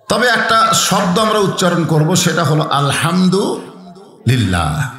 তবে একটা শব্দ আমরা উচ্চারণ করব, সেটা হলো আলহামদুলিল্লাহ।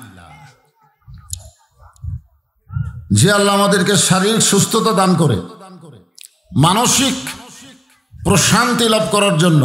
যে আল্লাহ আমাদেরকে শারীরিক সুস্থতা দান করে, মানসিক প্রশান্তি লাভ করার জন্য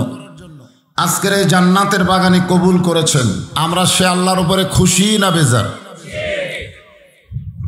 আজকের এই জান্নাতের বাগানে কবুল করেছেন। আমরা সে আল্লাহর উপরে খুশি না বেজার?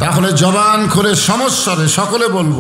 তাহলে জবান খুলে সমস্যারে সকলে বলব।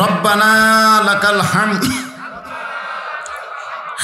রব্বানা লাকাল হাম,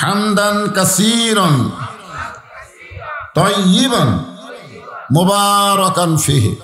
হামদান কাসিরন তয়িবন মোবারকান ফিহে।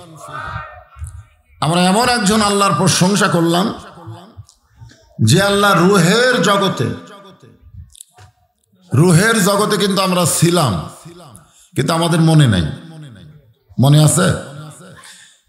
আমরা এমন একজন আল্লাহর প্রশংসা করলাম, যে আল্লাহ রুহের জগতে রুহের জগতে কিন্তু আমরা ছিলাম, কিন্তু আমাদের মনে নাই। মনে আছে?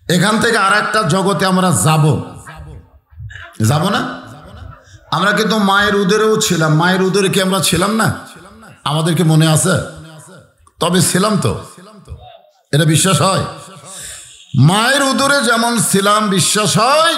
এখান থেকে আর একটা জগতে আমরা যাব। যাব না? আমরা কিন্তু মায়ের উদরেও ছিলাম। মায়ের উদরে কি আমরা ছিলাম না? আমাদেরকে মনে আছে? তবে ছিলাম তো। এটা বিশ্বাস হয়? মায়ের উদরে যেমন ছিলাম বিশ্বাস হয়,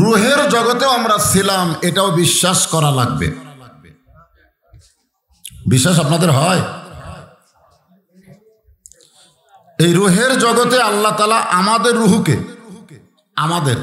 রুহের জগতেও আমরা ছিলাম, এটাও বিশ্বাস করা লাগবে। বিশ্বাস আপনাদের হয়? এই রুহের জগতে আল্লাহ তালা আমাদের রুহুকে, আমাদের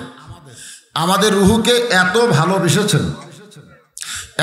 আমাদের রুহুকে এত ভালোবেসেছেন,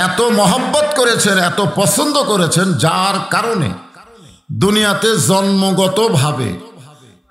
এত মহব্বত করেছেন, এত পছন্দ করেছেন, যার কারণে দুনিয়াতে জন্মগতভাবে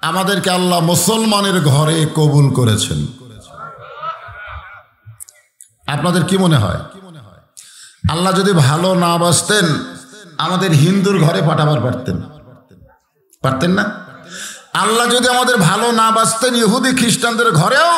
আমাদেরকে আল্লাহ মুসলমানের ঘরে কবুল করেছেন। আপনাদের কি মনে হয়? আল্লাহ যদি ভালো না বাসতেন, আমাদের হিন্দুর ঘরে পাঠাবার পারতেন। পারতেন না? আল্লাহ যদি আমাদের ভালো না বাসতেন, ইহুদি খ্রিস্টানদের ঘরেও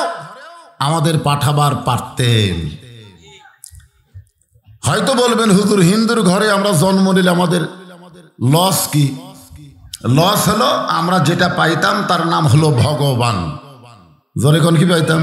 আমাদের পাঠাবার পারতেন। হয়তো বলবেন, হুজুর, হিন্দুর ঘরে আমরা জন্ম নিলে আমাদের লস কি? লস হলো, আমরা যেটা পাইতাম, তার নাম হলো ভগবান। জোরে কোন কি পাইতাম?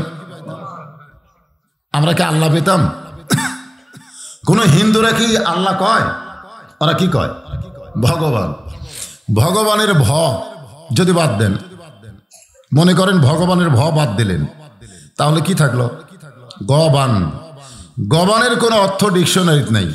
আমরা কি আল্লাহ পেতাম? কোন হিন্দুরা কি আল্লাহ কয়? ওরা কি কয়? ভগবান। ভগবানের ভ যদি বাদ দেন, মনে করেন ভগবানের ভ বাদ দিলেন, তাহলে কি থাকল? গবান। গবানের কোনো অর্থ ডিকশনারিত নেই।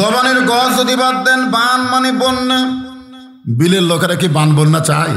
গবানের গ যদি বাদ দেন, বান মানে বন্যা। বিলের লোকেরা কি বান বন্যা চায়?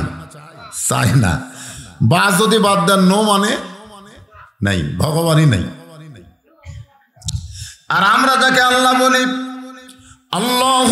চায় না। বা যদি বাদ দেন নো মানে নাই, ভগবানই নাই। আর আমরা যাকে আল্লাহ বলি, আল্লাহ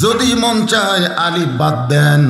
যদি মন চায় আলি বাদ দেন,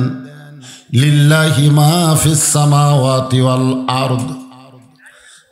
লিল্লাহি ওয়াল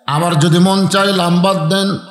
আবার যদি মন চায় লাম্বাদ দেন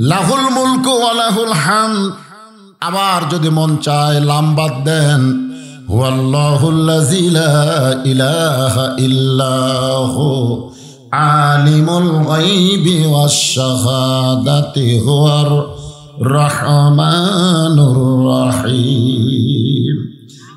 লাহুল মুলক ওয়ালাহুল হাম। আবার যদি মন চায় লাম্বাদ দেন।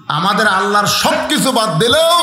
আমাদের আল্লাহর সব কিছু বাদ দিলেও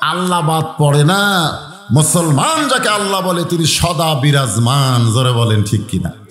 আল্লাহ বাদ পড়ে না। মুসলমান যাকে আল্লাহ বলে তিনি সদা বিরাজমান। জোরে বলেন ঠিক কিনা?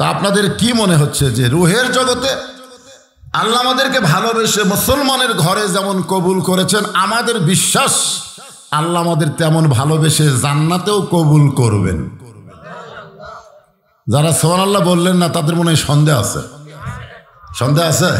তা আপনাদের কি মনে হচ্ছে যে রুহের জগতে আল্লাহ আমাদেরকে ভালোবেসে মুসলমানের ঘরে যেমন কবুল করেছেন, আমাদের বিশ্বাস আল্লাহ আমাদের তেমন ভালোবেসে জান্নাতেও কবুল করবেন। যারা সোহান আল্লাহ বললেন না, তাদের মনে সন্দেহ আছে। সন্দেহ আছে?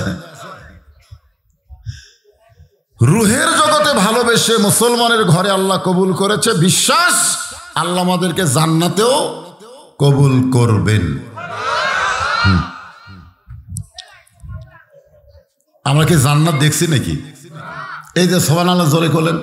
রুহের জগতে ভালোবেসে মুসলমানের ঘরে আল্লাহ কবুল করেছে, বিশ্বাস আল্লাহ আমাদেরকে জান্নাতেও কবুল করবেন। আমরা কি জান্নাত দেখছি নাকি? এই যে সোহান আল্লাহ জোরে করলেন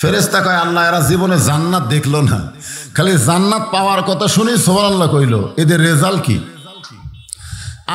ফেরেস্তা কয়, আল্লাহ, এরা জীবনে জান্নাত দেখল না। খালি জান্নাত পাওয়ার কথা শুনি সোহান আল্লাহ কইল, এদের রেজাল্ট কি?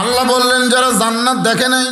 আল্লাহ বললেন, যারা জান্নাত দেখে নাই,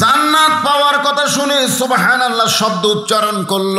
জান্নাত পাওয়ার কথা শুনে সোবাহান আল্লাহ শব্দ উচ্চারণ করল।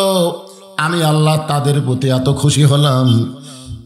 আমি আল্লাহ তাদের প্রতি এত খুশি হলাম।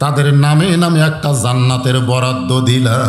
তাদের নামে নামে একটা জান্নাতের বরাদ্দ দিলাম।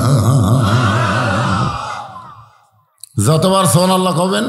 যতবার সোহান আল্লাহ কবেন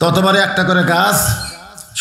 ততবারে একটা করে গাছ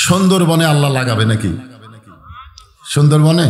সুন্দরবনে আল্লাহ লাগাবে নাকি? সুন্দরবনে?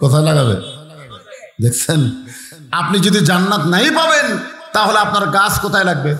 কোথায় লাগাবে? দেখছেন? আপনি যদি জান্নাত নাই পাবেন, তাহলে আপনার গাছ কোথায় লাগবে?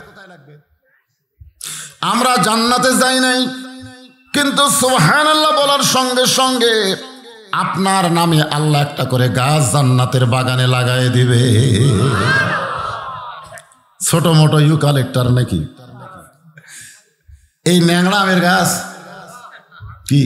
আমরা জান্নাতে যাই নাই, কিন্তু সোহান আল্লাহ বলার সঙ্গে সঙ্গে আপনার নামে আল্লাহ একটা করে গাছ জান্নাতের বাগানে লাগাই দিবে। ছোট মোটো ইউ কালেক্টর নাকি? এই ন্যাংরা আমের গাছ? কি?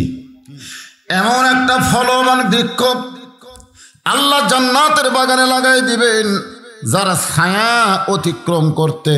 এমন একটা ফলবান বৃক্ষ আল্লাহ জান্নাতের বাগানে লাগাই দিবেন, যারা ছায়া অতিক্রম করতে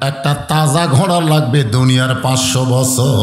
একটা তাজা ঘোড়া লাগবে দুনিয়ার পাঁচশো বছর।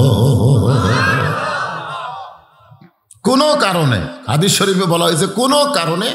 কোনো কারণে, হাদিস শরীফে বলা হয়েছে কোনো কারণে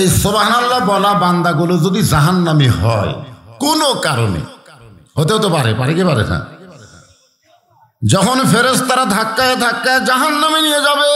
এই সোবাহান আল্লাহ বলা বান্দাগুলো যদি জাহান্নামি হয়, কোনো কারণে, হতেও তো পারে পারে কি পারে না? যখন ফেরেস তারা ধাক্কায় ধাক্কায় জাহান নামে নিয়ে যাবে,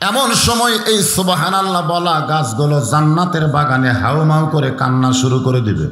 এমন সময় এই সুবাহান বলা গাছগুলো জান্নাতের বাগানে হাউ মাউ করে কান্না শুরু করে দিবে।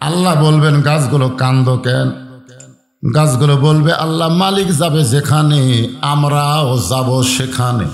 আল্লাহ বলবেন, গাছগুলো কান্দ কেন? গাছগুলো বলবে, আল্লাহ মালিক যাবে যেখানে, আমরাও যাব সেখানে।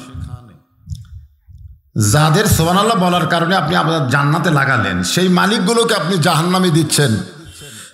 যাদের সোহান আল্লাহ বলার কারণে আপনি আপনার জান্নাতে লাগালেন, সেই মালিকগুলোকে আপনি জাহান্নামে দিচ্ছেন।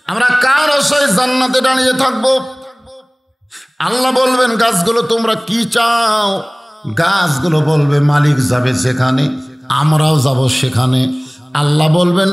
আমরা কার আশায় জান্নাতে দাঁড়িয়ে থাকব? আল্লাহ বলবেন, গাছগুলো তোমরা কি চাও? গাছগুলো বলবে, মালিক যাবে যেখানে, আমরাও যাব সেখানে। আল্লাহ বলবেন,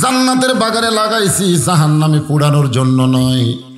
জান্নাতের বাগানে লাগাইছি, জাহান্নামে পুরানোর জন্য নয়।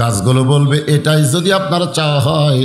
গাছগুলো বলবে, এটাই যদি আপনারা চাওয়া হয়,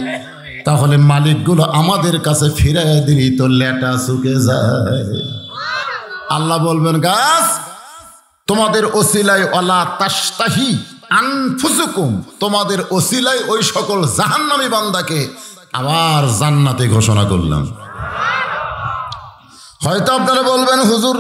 তাহলে মালিকগুলো আমাদের কাছে ফিরে দিলি, তো লেটা শুকে যায়। আল্লাহ বলবেন, গাছ, তোমাদের ওসিলাই অলা তাস্তাহি আনফুসুকুম, তোমাদের ওসিলাই ওই সকল জাহান্নামি বান্দাকে আবার জান্নাতে ঘোষণা করলাম। হয়তো আপনারা বলবেন, হুজুর,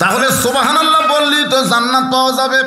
তাহলে সোবাহান আল্লাহ বললি তো জান্নাত পাওয়া যাবে।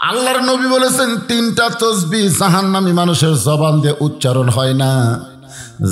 আল্লাহর নবী বলেছেন, তিনটা তসবি জাহান্নামী মানুষের জবান দিয়ে উচ্চারণ হয় না।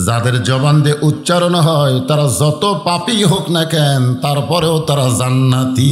যাদের জবান দিয়ে উচ্চারণ হয়, তারা যত পাপি হোক না কেন, তারপরেও তারা জান্নাতি।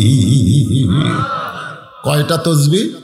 কয়টা তসবি?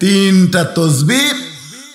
তিনটা তসবি।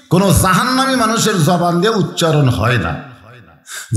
কোন জাহান্নামী মানুষের জবান দিয়ে উচ্চারণ হয় না।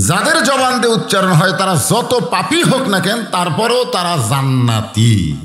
যাদের জবান দিয়ে উচ্চারণ হয়, তারা যত পাপি হোক না কেন, তারপরেও তারা জান্নাতি।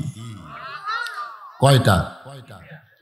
কয়টা?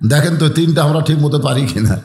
দেখেন তো তিনটা আমরা ঠিক মতো পারি কিনা?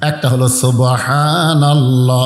একটা হলো সুবাহান আল্লাহ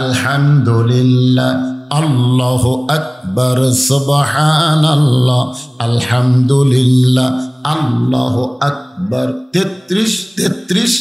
আলহামদুলিল্লাহ, আল্লাহ আকবর সুবাহান আল্লাহ আলহামদুলিল্লাহ, আল্লাহ আকবর, তেত্রিশ তেত্রিশ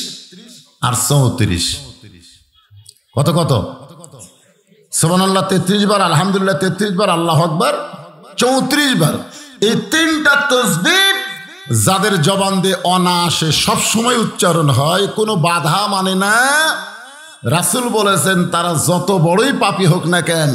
আর চৌত্রিশ। কত কত? সোমান আল্লাহ তেত্রিশ বার, আলহামদুলিল্লাহ তেত্রিশ বার, আল্লাহ আকবর চৌত্রিশ বার। এই তিনটা তসবির যাদের জবান দিয়ে অনাসে সবসময় উচ্চারণ হয়, কোনো বাধা মানে না। রাসুল বলেছেন, তারা যত বড়ই পাপি হোক না কেন,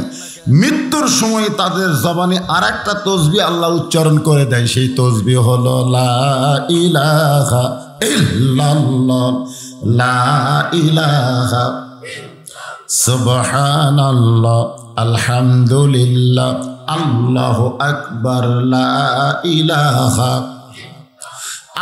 মৃত্যুর সময় তাদের জবানে আর একটা তসবি আল্লাহ উচ্চারণ করে দেয়। সেই তসবি হলো ইলাহা আলহামদুলিল্লাহ, আল্লাহ আকবর ইলাহা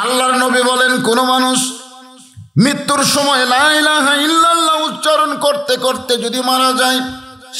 আল্লাহর নবী বলেন, কোন মানুষ মৃত্যুর সময় লা ইলাহা ইল্লাল্লাহ উচ্চারণ করতে করতে যদি মারা যায়,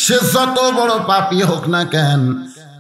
সে যত বড় পাপী হোক না কেন,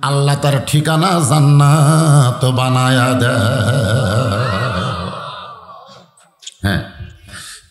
আল্লাহ তার ঠিকানা জান্নাত বানায়া দেয়। হ্যাঁ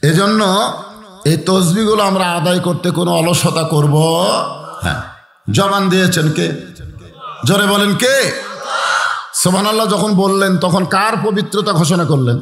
এজন্য এই তসবিগুলো আমরা আদায় করতে কোনো অলসতা করব? হ্যাঁ জবান দিয়েছেন কে? জোরে বলেন কে? সোহান আল্লাহ যখন বললেন, তখন কার পবিত্রতা ঘোষণা করলেন?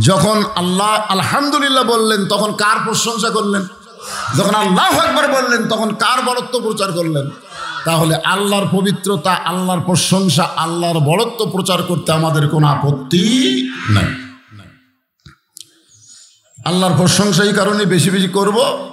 যখন আল্লাহ, আলহামদুলিল্লাহ বললেন, তখন কার প্রশংসা করলেন? যখন আল্লাহ একবার বললেন, তখন কার বরত্ব প্রচার করলেন? তাহলে আল্লাহর পবিত্রতা, আল্লাহর প্রশংসা, আল্লাহর বড়ত্ব প্রচার করতে আমাদের কোনো আপত্তি নাই। আল্লাহর প্রশংসা এই কারণে বেশি বেশি করব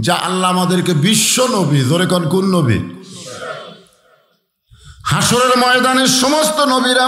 যা আল্লাহ আমাদেরকে বিশ্ব নবী কন কোন নবী? হাসরের ময়দানের সমস্ত নবীরা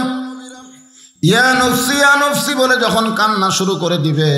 ইয়া নফসি বলে যখন কান্না শুরু করে দিবে,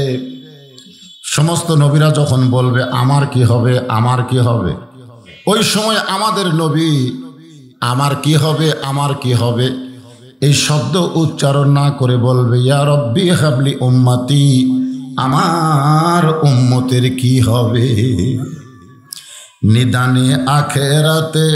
সমস্ত নবীরা যখন বলবে, আমার কি হবে? আমার কি হবে? ওই সময় আমাদের নবী, আমার কি হবে? আমার কি হবে? এই শব্দ উচ্চারণ না করে বলবে, ইয়া রব্বি হাবলি উম্মাতি, আমার উম্মতের কি হবে? নিদানে আখেরাতে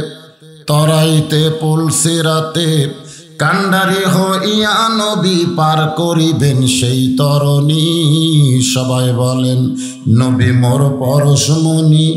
তরাইতে পুলসিরাতে কান্ডারি হইয়া নবী পার করিবেন সেই তরণী। সবাই বলেন, নবী মোর পরশমণি,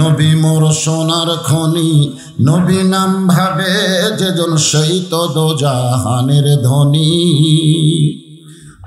নবী মোর সোনার খনি। নবী নাম ভাবে যেজন সেই তদ জাহানের ধনী।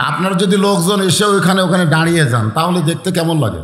আপনার যদি লোকজন এসে ওইখানে ওখানে দাঁড়িয়ে যান, তাহলে দেখতে কেমন লাগে?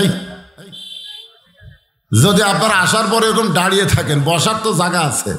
এই যদি আপনারা আসার পরে এরকম দাঁড়িয়ে থাকেন, বসার তো জায়গা আছে।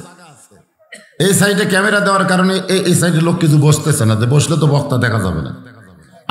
এই সাইডে ক্যামেরা দেওয়ার কারণে এই সাইডে লোক কিছু বসতেছে না, যে বসলে তো বক্তা দেখা যাবে না।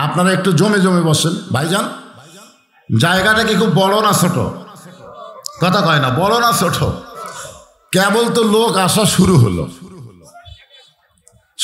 আপনারা একটু জমে জমে বসেন। ভাইজান, জায়গাটা কি খুব বড় না ছোট? কথা কয় না, বড় না ছোট? কেবল তো লোক আসা শুরু হলো।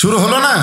শুরু হলো না?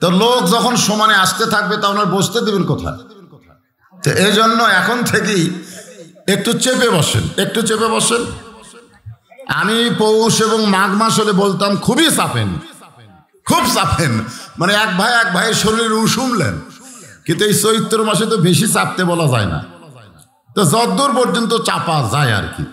তো লোক যখন সমানে আসতে থাকবে, তা ওনার বসতে দেবেন কোথায়? তো এই জন্য এখন থেকেই একটু চেপে বসেন, একটু চেপে বসেন। আমি পৌষ এবং মাঘ মাস হলে বলতাম খুবই চাপেন, খুব চাপেন। মানে এক ভাই, এক ভাইয়ের শরীরে উষুমলেন কিন্তু এই চৈত্র মাসে তো বেশি চাপতে বলা যায় না। তো যদ্দূর পর্যন্ত চাপা যায় আর কি।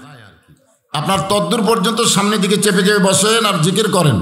আপনার তদ্দূর পর্যন্ত সামনের দিকে চেপে চেপে বসেন আর জিকির করেন।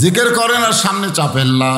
জিকির করেন আর সামনে চাপেন, লা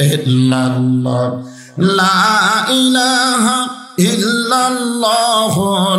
ইল্লাল্লাহ লা ইলাহা ইল্লাল্লাহ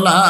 লা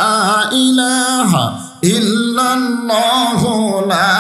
ইলাহা ইল্লাল্লাহ লা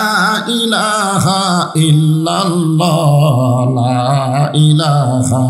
ইলাহা ইল্লাল্লাহ লা ইলাহা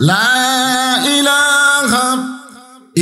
লা ইলাহা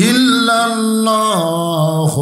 ইল্লাল্লাহ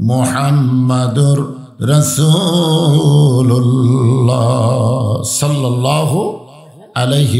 মুহাম্মাদুর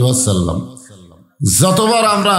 ওয়াসাল্লাম। যতবার আমরা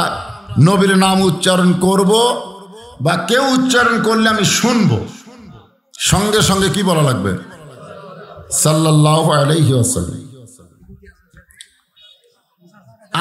নবীর নাম উচ্চারণ করব বা কেউ উচ্চারণ করলে আমি শুনব, সঙ্গে সঙ্গে কি বলা লাগবে? সাল্লাহ আলাইহি ওয়াসাল্লাম।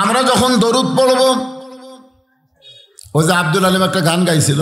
আমরা যখন দরুদ পড়ব, ওই যে আব্দুল আলিম একটা গান গাইছিল,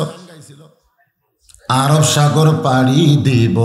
আরব সাগর পাড়ি দিব।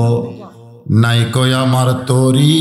নাই কই আমার তরি।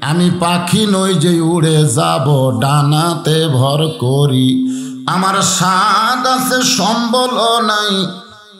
আমি পাখি নই যে উড়ে যাব, ডানাতে ভর করি। আমার স্বাদ আছে, সম্বল নাই,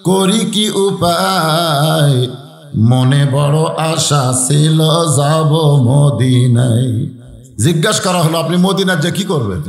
করি কি উপায়? মনে বড় আশা ছিল যাব মদিনায়। জিজ্ঞাসা করা হলো, আপনি মদিনার যে কি করবেন?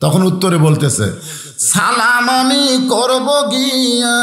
তখন উত্তরে বলতেছে, সালাম আমি করব গিয়া,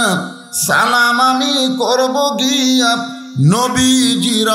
সালাম আমি করব গিয়া নবীজির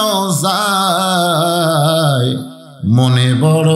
মনে বড়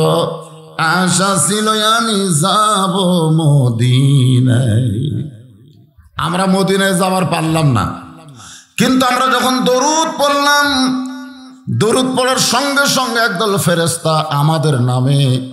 আশা ছিল, আমি যাব মদিনায়। আমরা মদিনায় যাওয়ার পারলাম না। কিন্তু আমরা যখন দরুদ পড়লাম, দরুদ পড়ার সঙ্গে সঙ্গে একদল ফেরেস্তা আমাদের নামে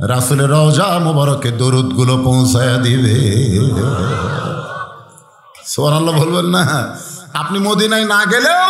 রাসুলের রজা মোবারকে দরুদগুলো পৌঁছায় দিবে। সোহান বলবেন না? আপনি মদিনায় না গেলেও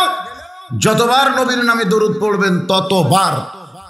যতবার নবীর নামে দরুদ পড়বেন, ততবার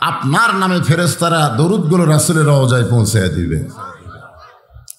আপনার নামে ফেরেস্তারা দরুদগুলো রাসুলের রওজায় পৌঁছে দিবে।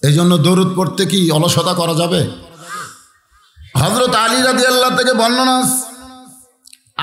এই জন্য দরুদ পড়তে কি অলসতা করা যাবে? হজরত আলী রাদি আল্লাহ থেকে বর্ণনা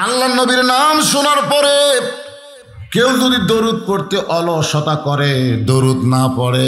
আল্লাহ নবীর নাম শোনার পরে কেউ যদি দরুদ পড়তে অলসতা করে, দরুদ না পড়ে,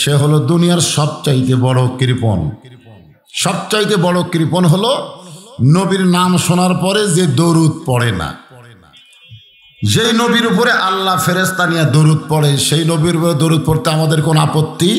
সে হলো দুনিয়ার সবচাইতে বড় কৃপণ। সবচাইতে বড় কৃপণ হলো নবীর নাম শোনার পরে যে দরুদ পড়ে না। যেই নবীর উপরে আল্লাহ ফেরেস্তা নিয়ে দরুদ পড়ে, সেই নবীর উপরে দরুদ পড়তে আমাদের কোনো আপত্তি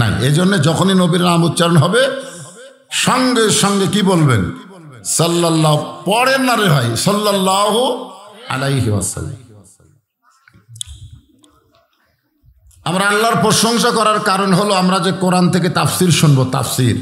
নাই। এই জন্য যখনই নবীর নাম উচ্চারণ হবে, সঙ্গে সঙ্গে কি বলবেন? সাল্লাল্লাহ, পড়েন না রে ভাই, সাল্লাল্লাহ আলাইহি আমরা আল্লাহর প্রশংসা করার কারণ হলো আমরা যে কোরআন থেকে তাফসির শুনব, তাফসির,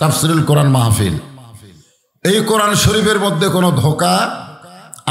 তাফসিরুল কোরআন মাহফিল। এই কোরআন শরীফের মধ্যে কোনো ধোকা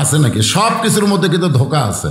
আছে নাকি? সব কিছুর মধ্যে কিন্তু ধোকা আছে।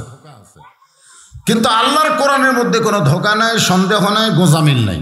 কিন্তু আল্লাহর কোরআনের মধ্যে কোনো ধোকা নাই, সন্দেহ নাই, গোজামিল নাই।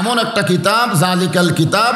এমন একটা কিতাব, জালিকাল কিতাব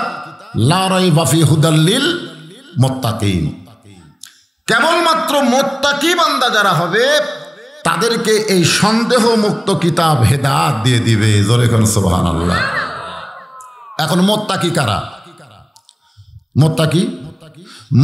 লারাই বাফি হুদাল্লিল মোত্তাকিন। কেবলমাত্র মোত্তাকি বান্দা যারা হবে, তাদেরকে এই সন্দেহ মুক্ত কিতাব হেদাত দিয়ে দিবে। জোরে কোন সুবহান আল্লাহ এখন মোত্তাকি কারা? মোত্তাকি?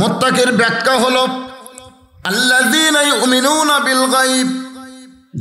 মোত্তাকির ব্যাখ্যা হলো গায়ব,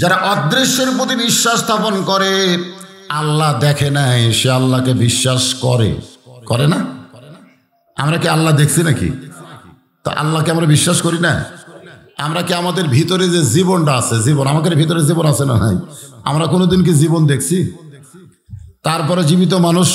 যারা অদৃশ্যের প্রতি বিশ্বাস স্থাপন করে, আল্লাহ দেখে নাই, সে আল্লাহকে বিশ্বাস করে। করে না? আমরা কি আল্লাহ দেখছি নাকি? তো আল্লাহকে আমরা বিশ্বাস করি না? আমরা কি আমাদের ভিতরে যে জীবনটা আছে, জীবন, আমাদের ভিতরে জীবন আছে না নাই? আমরা কোনোদিন কি জীবন দেখছি? তারপরে জীবিত মানুষ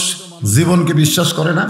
জীবনকে বিশ্বাস করে না?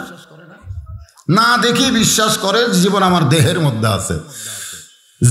না দেখি বিশ্বাস করে, জীবন আমার দেহের মধ্যে আছে।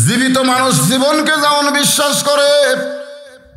জীবিত মানুষ জীবনকে যেমন বিশ্বাস করে,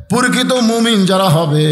প্রকৃত মুমিন যারা হবে,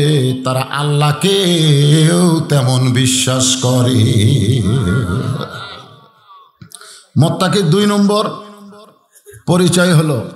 তারা আল্লাহকেও তেমন বিশ্বাস করে। মত্তাকে দুই নম্বর পরিচয় হলো।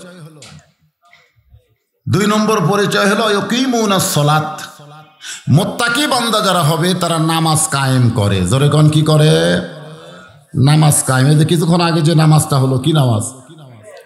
দুই নম্বর পরিচয় হলো ইকিমুনা সলাত। মোত্তাকি বান্দা যারা হবে, তারা নামাজ কায়েম করে। জোরে কি করে? নামাজ কায়েম। যে কিছুক্ষণ আগে যে নামাজটা হলো, কি নামাজ?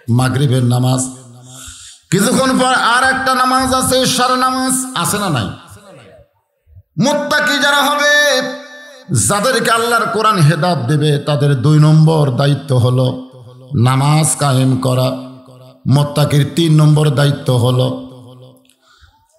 মাগরিবের নামাজ। কিছুক্ষণ পর আর একটা নামাজ আছে সার নামাজ। আছে না নাই? মোত্তাকি যারা হবে, যাদেরকে আল্লাহর কোরআন হেদাত দেবে, তাদের দুই নম্বর দায়িত্ব হলো নামাজ কায়েম করা। মোত্তাকির তিন নম্বর দায়িত্ব হলো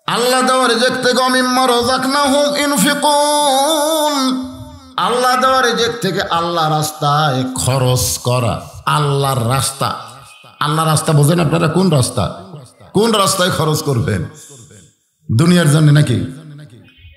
আল্লাহ দেওয়ার দেখতে গমিম্মা রোজাক না হুম ইনফিকুন। আল্লাহ দেওয়ার রেজেক থেকে আল্লাহ রাস্তায় খরচ করা। আল্লাহর রাস্তা। আল্লাহ রাস্তা বোঝেন আপনারা কোন রাস্তা? কোন রাস্তায় খরচ করবেন? দুনিয়ার জন্য নাকি?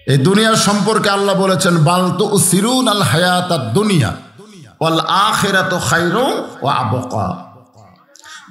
এই দুনিয়ার সম্পর্কে আল্লাহ বলেছেন বালতু সিরুন আল হায়াত দুনিয়া ওয়াল আখিরাত খাইরু ও আবকা।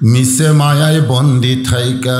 মিশে মায়ায় বন্দি থাইকা।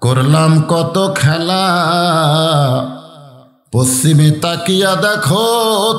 করলাম কত খেলা। পশ্চিমে তাকিয়া দেখো,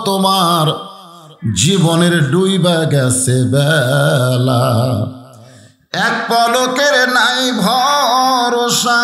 তোমার জীবনের ডুইবা গেছে বেলা। এক পলকের নাই ভরসা,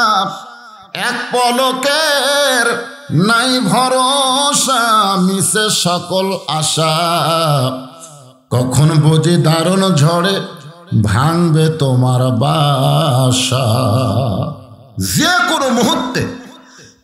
এক পলকের নাই ভরসা, মিশে সকল আশা। কখন বুঝি দারুণ ঝড়ে ভাঙবে তোমার বাসা। যে কোনো মুহূর্তে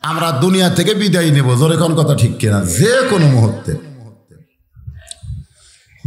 আমরা দুনিয়া থেকে বিদায় নেব। জোরে কোন কথা ঠিক কিনা? যে কোনো মুহূর্তে।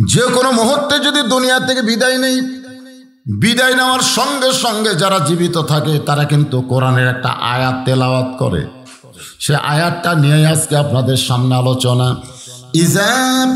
যে কোনো মুহূর্তে যদি দুনিয়া থেকে বিদায় নেই, বিদায় নেওয়ার সঙ্গে সঙ্গে যারা জীবিত থাকে, তারা কিন্তু কোরআনের একটা আয়াত তেলাওয়াত করে। সে আয়াতটা নিয়ে আজকে আপনাদের সামনে আলোচনা। ইজাব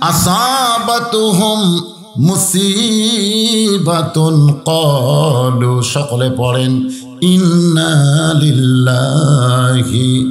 আসাবাতুহুম মুসিবাতুন, কলু, সকলে পড়েন। ইলাইহি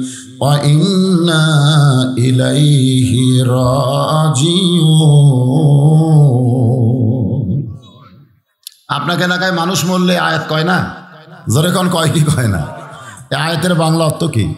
আপনাকে এলাকায় মানুষ মরলে আয়াত কয় না? জোরে কোন, কয় কি কয় না? আয়াতের বাংলা অর্থ কি?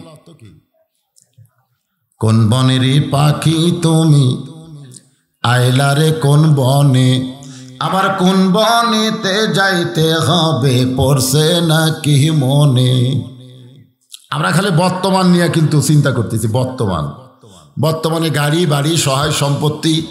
কোন বনেরই পাখি তুমি? আইলারে কোন বনে আবার কোন বনেতে যাইতে হবে, পড়ছে নাকি মনে? আমরা খালি বর্তমান নিয়ে কিন্তু চিন্তা করতেছি, বর্তমান। বর্তমানে গাড়ি, বাড়ি, সহায় সম্পত্তি,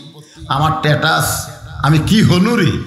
আমার ট্যাটাস আমি কি হনুরি?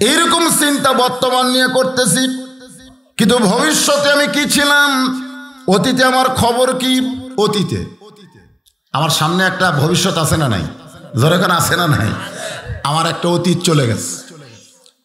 এইরকম চিন্তা বর্তমান নিয়ে করতেছি। কিন্তু ভবিষ্যতে আমি কি ছিলাম? অতীতে আমার খবর কি? অতীতে। আমার সামনে একটা ভবিষ্যৎ আছে না নাই? যেরকম আছে না নাই? আমার একটা অতীত চলে গেছে।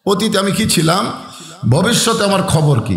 অতীতে আমি কি ছিলাম? ভবিষ্যতে আমার খবর কি?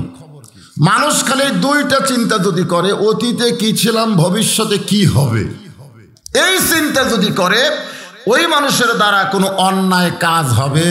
মানুষ খালি দুইটা চিন্তা যদি করে, অতীতে কি ছিলাম, ভবিষ্যতে কি হবে? এই চিন্তা যদি করে, ওই মানুষের দ্বারা কোনো অন্যায় কাজ হবে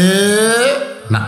না।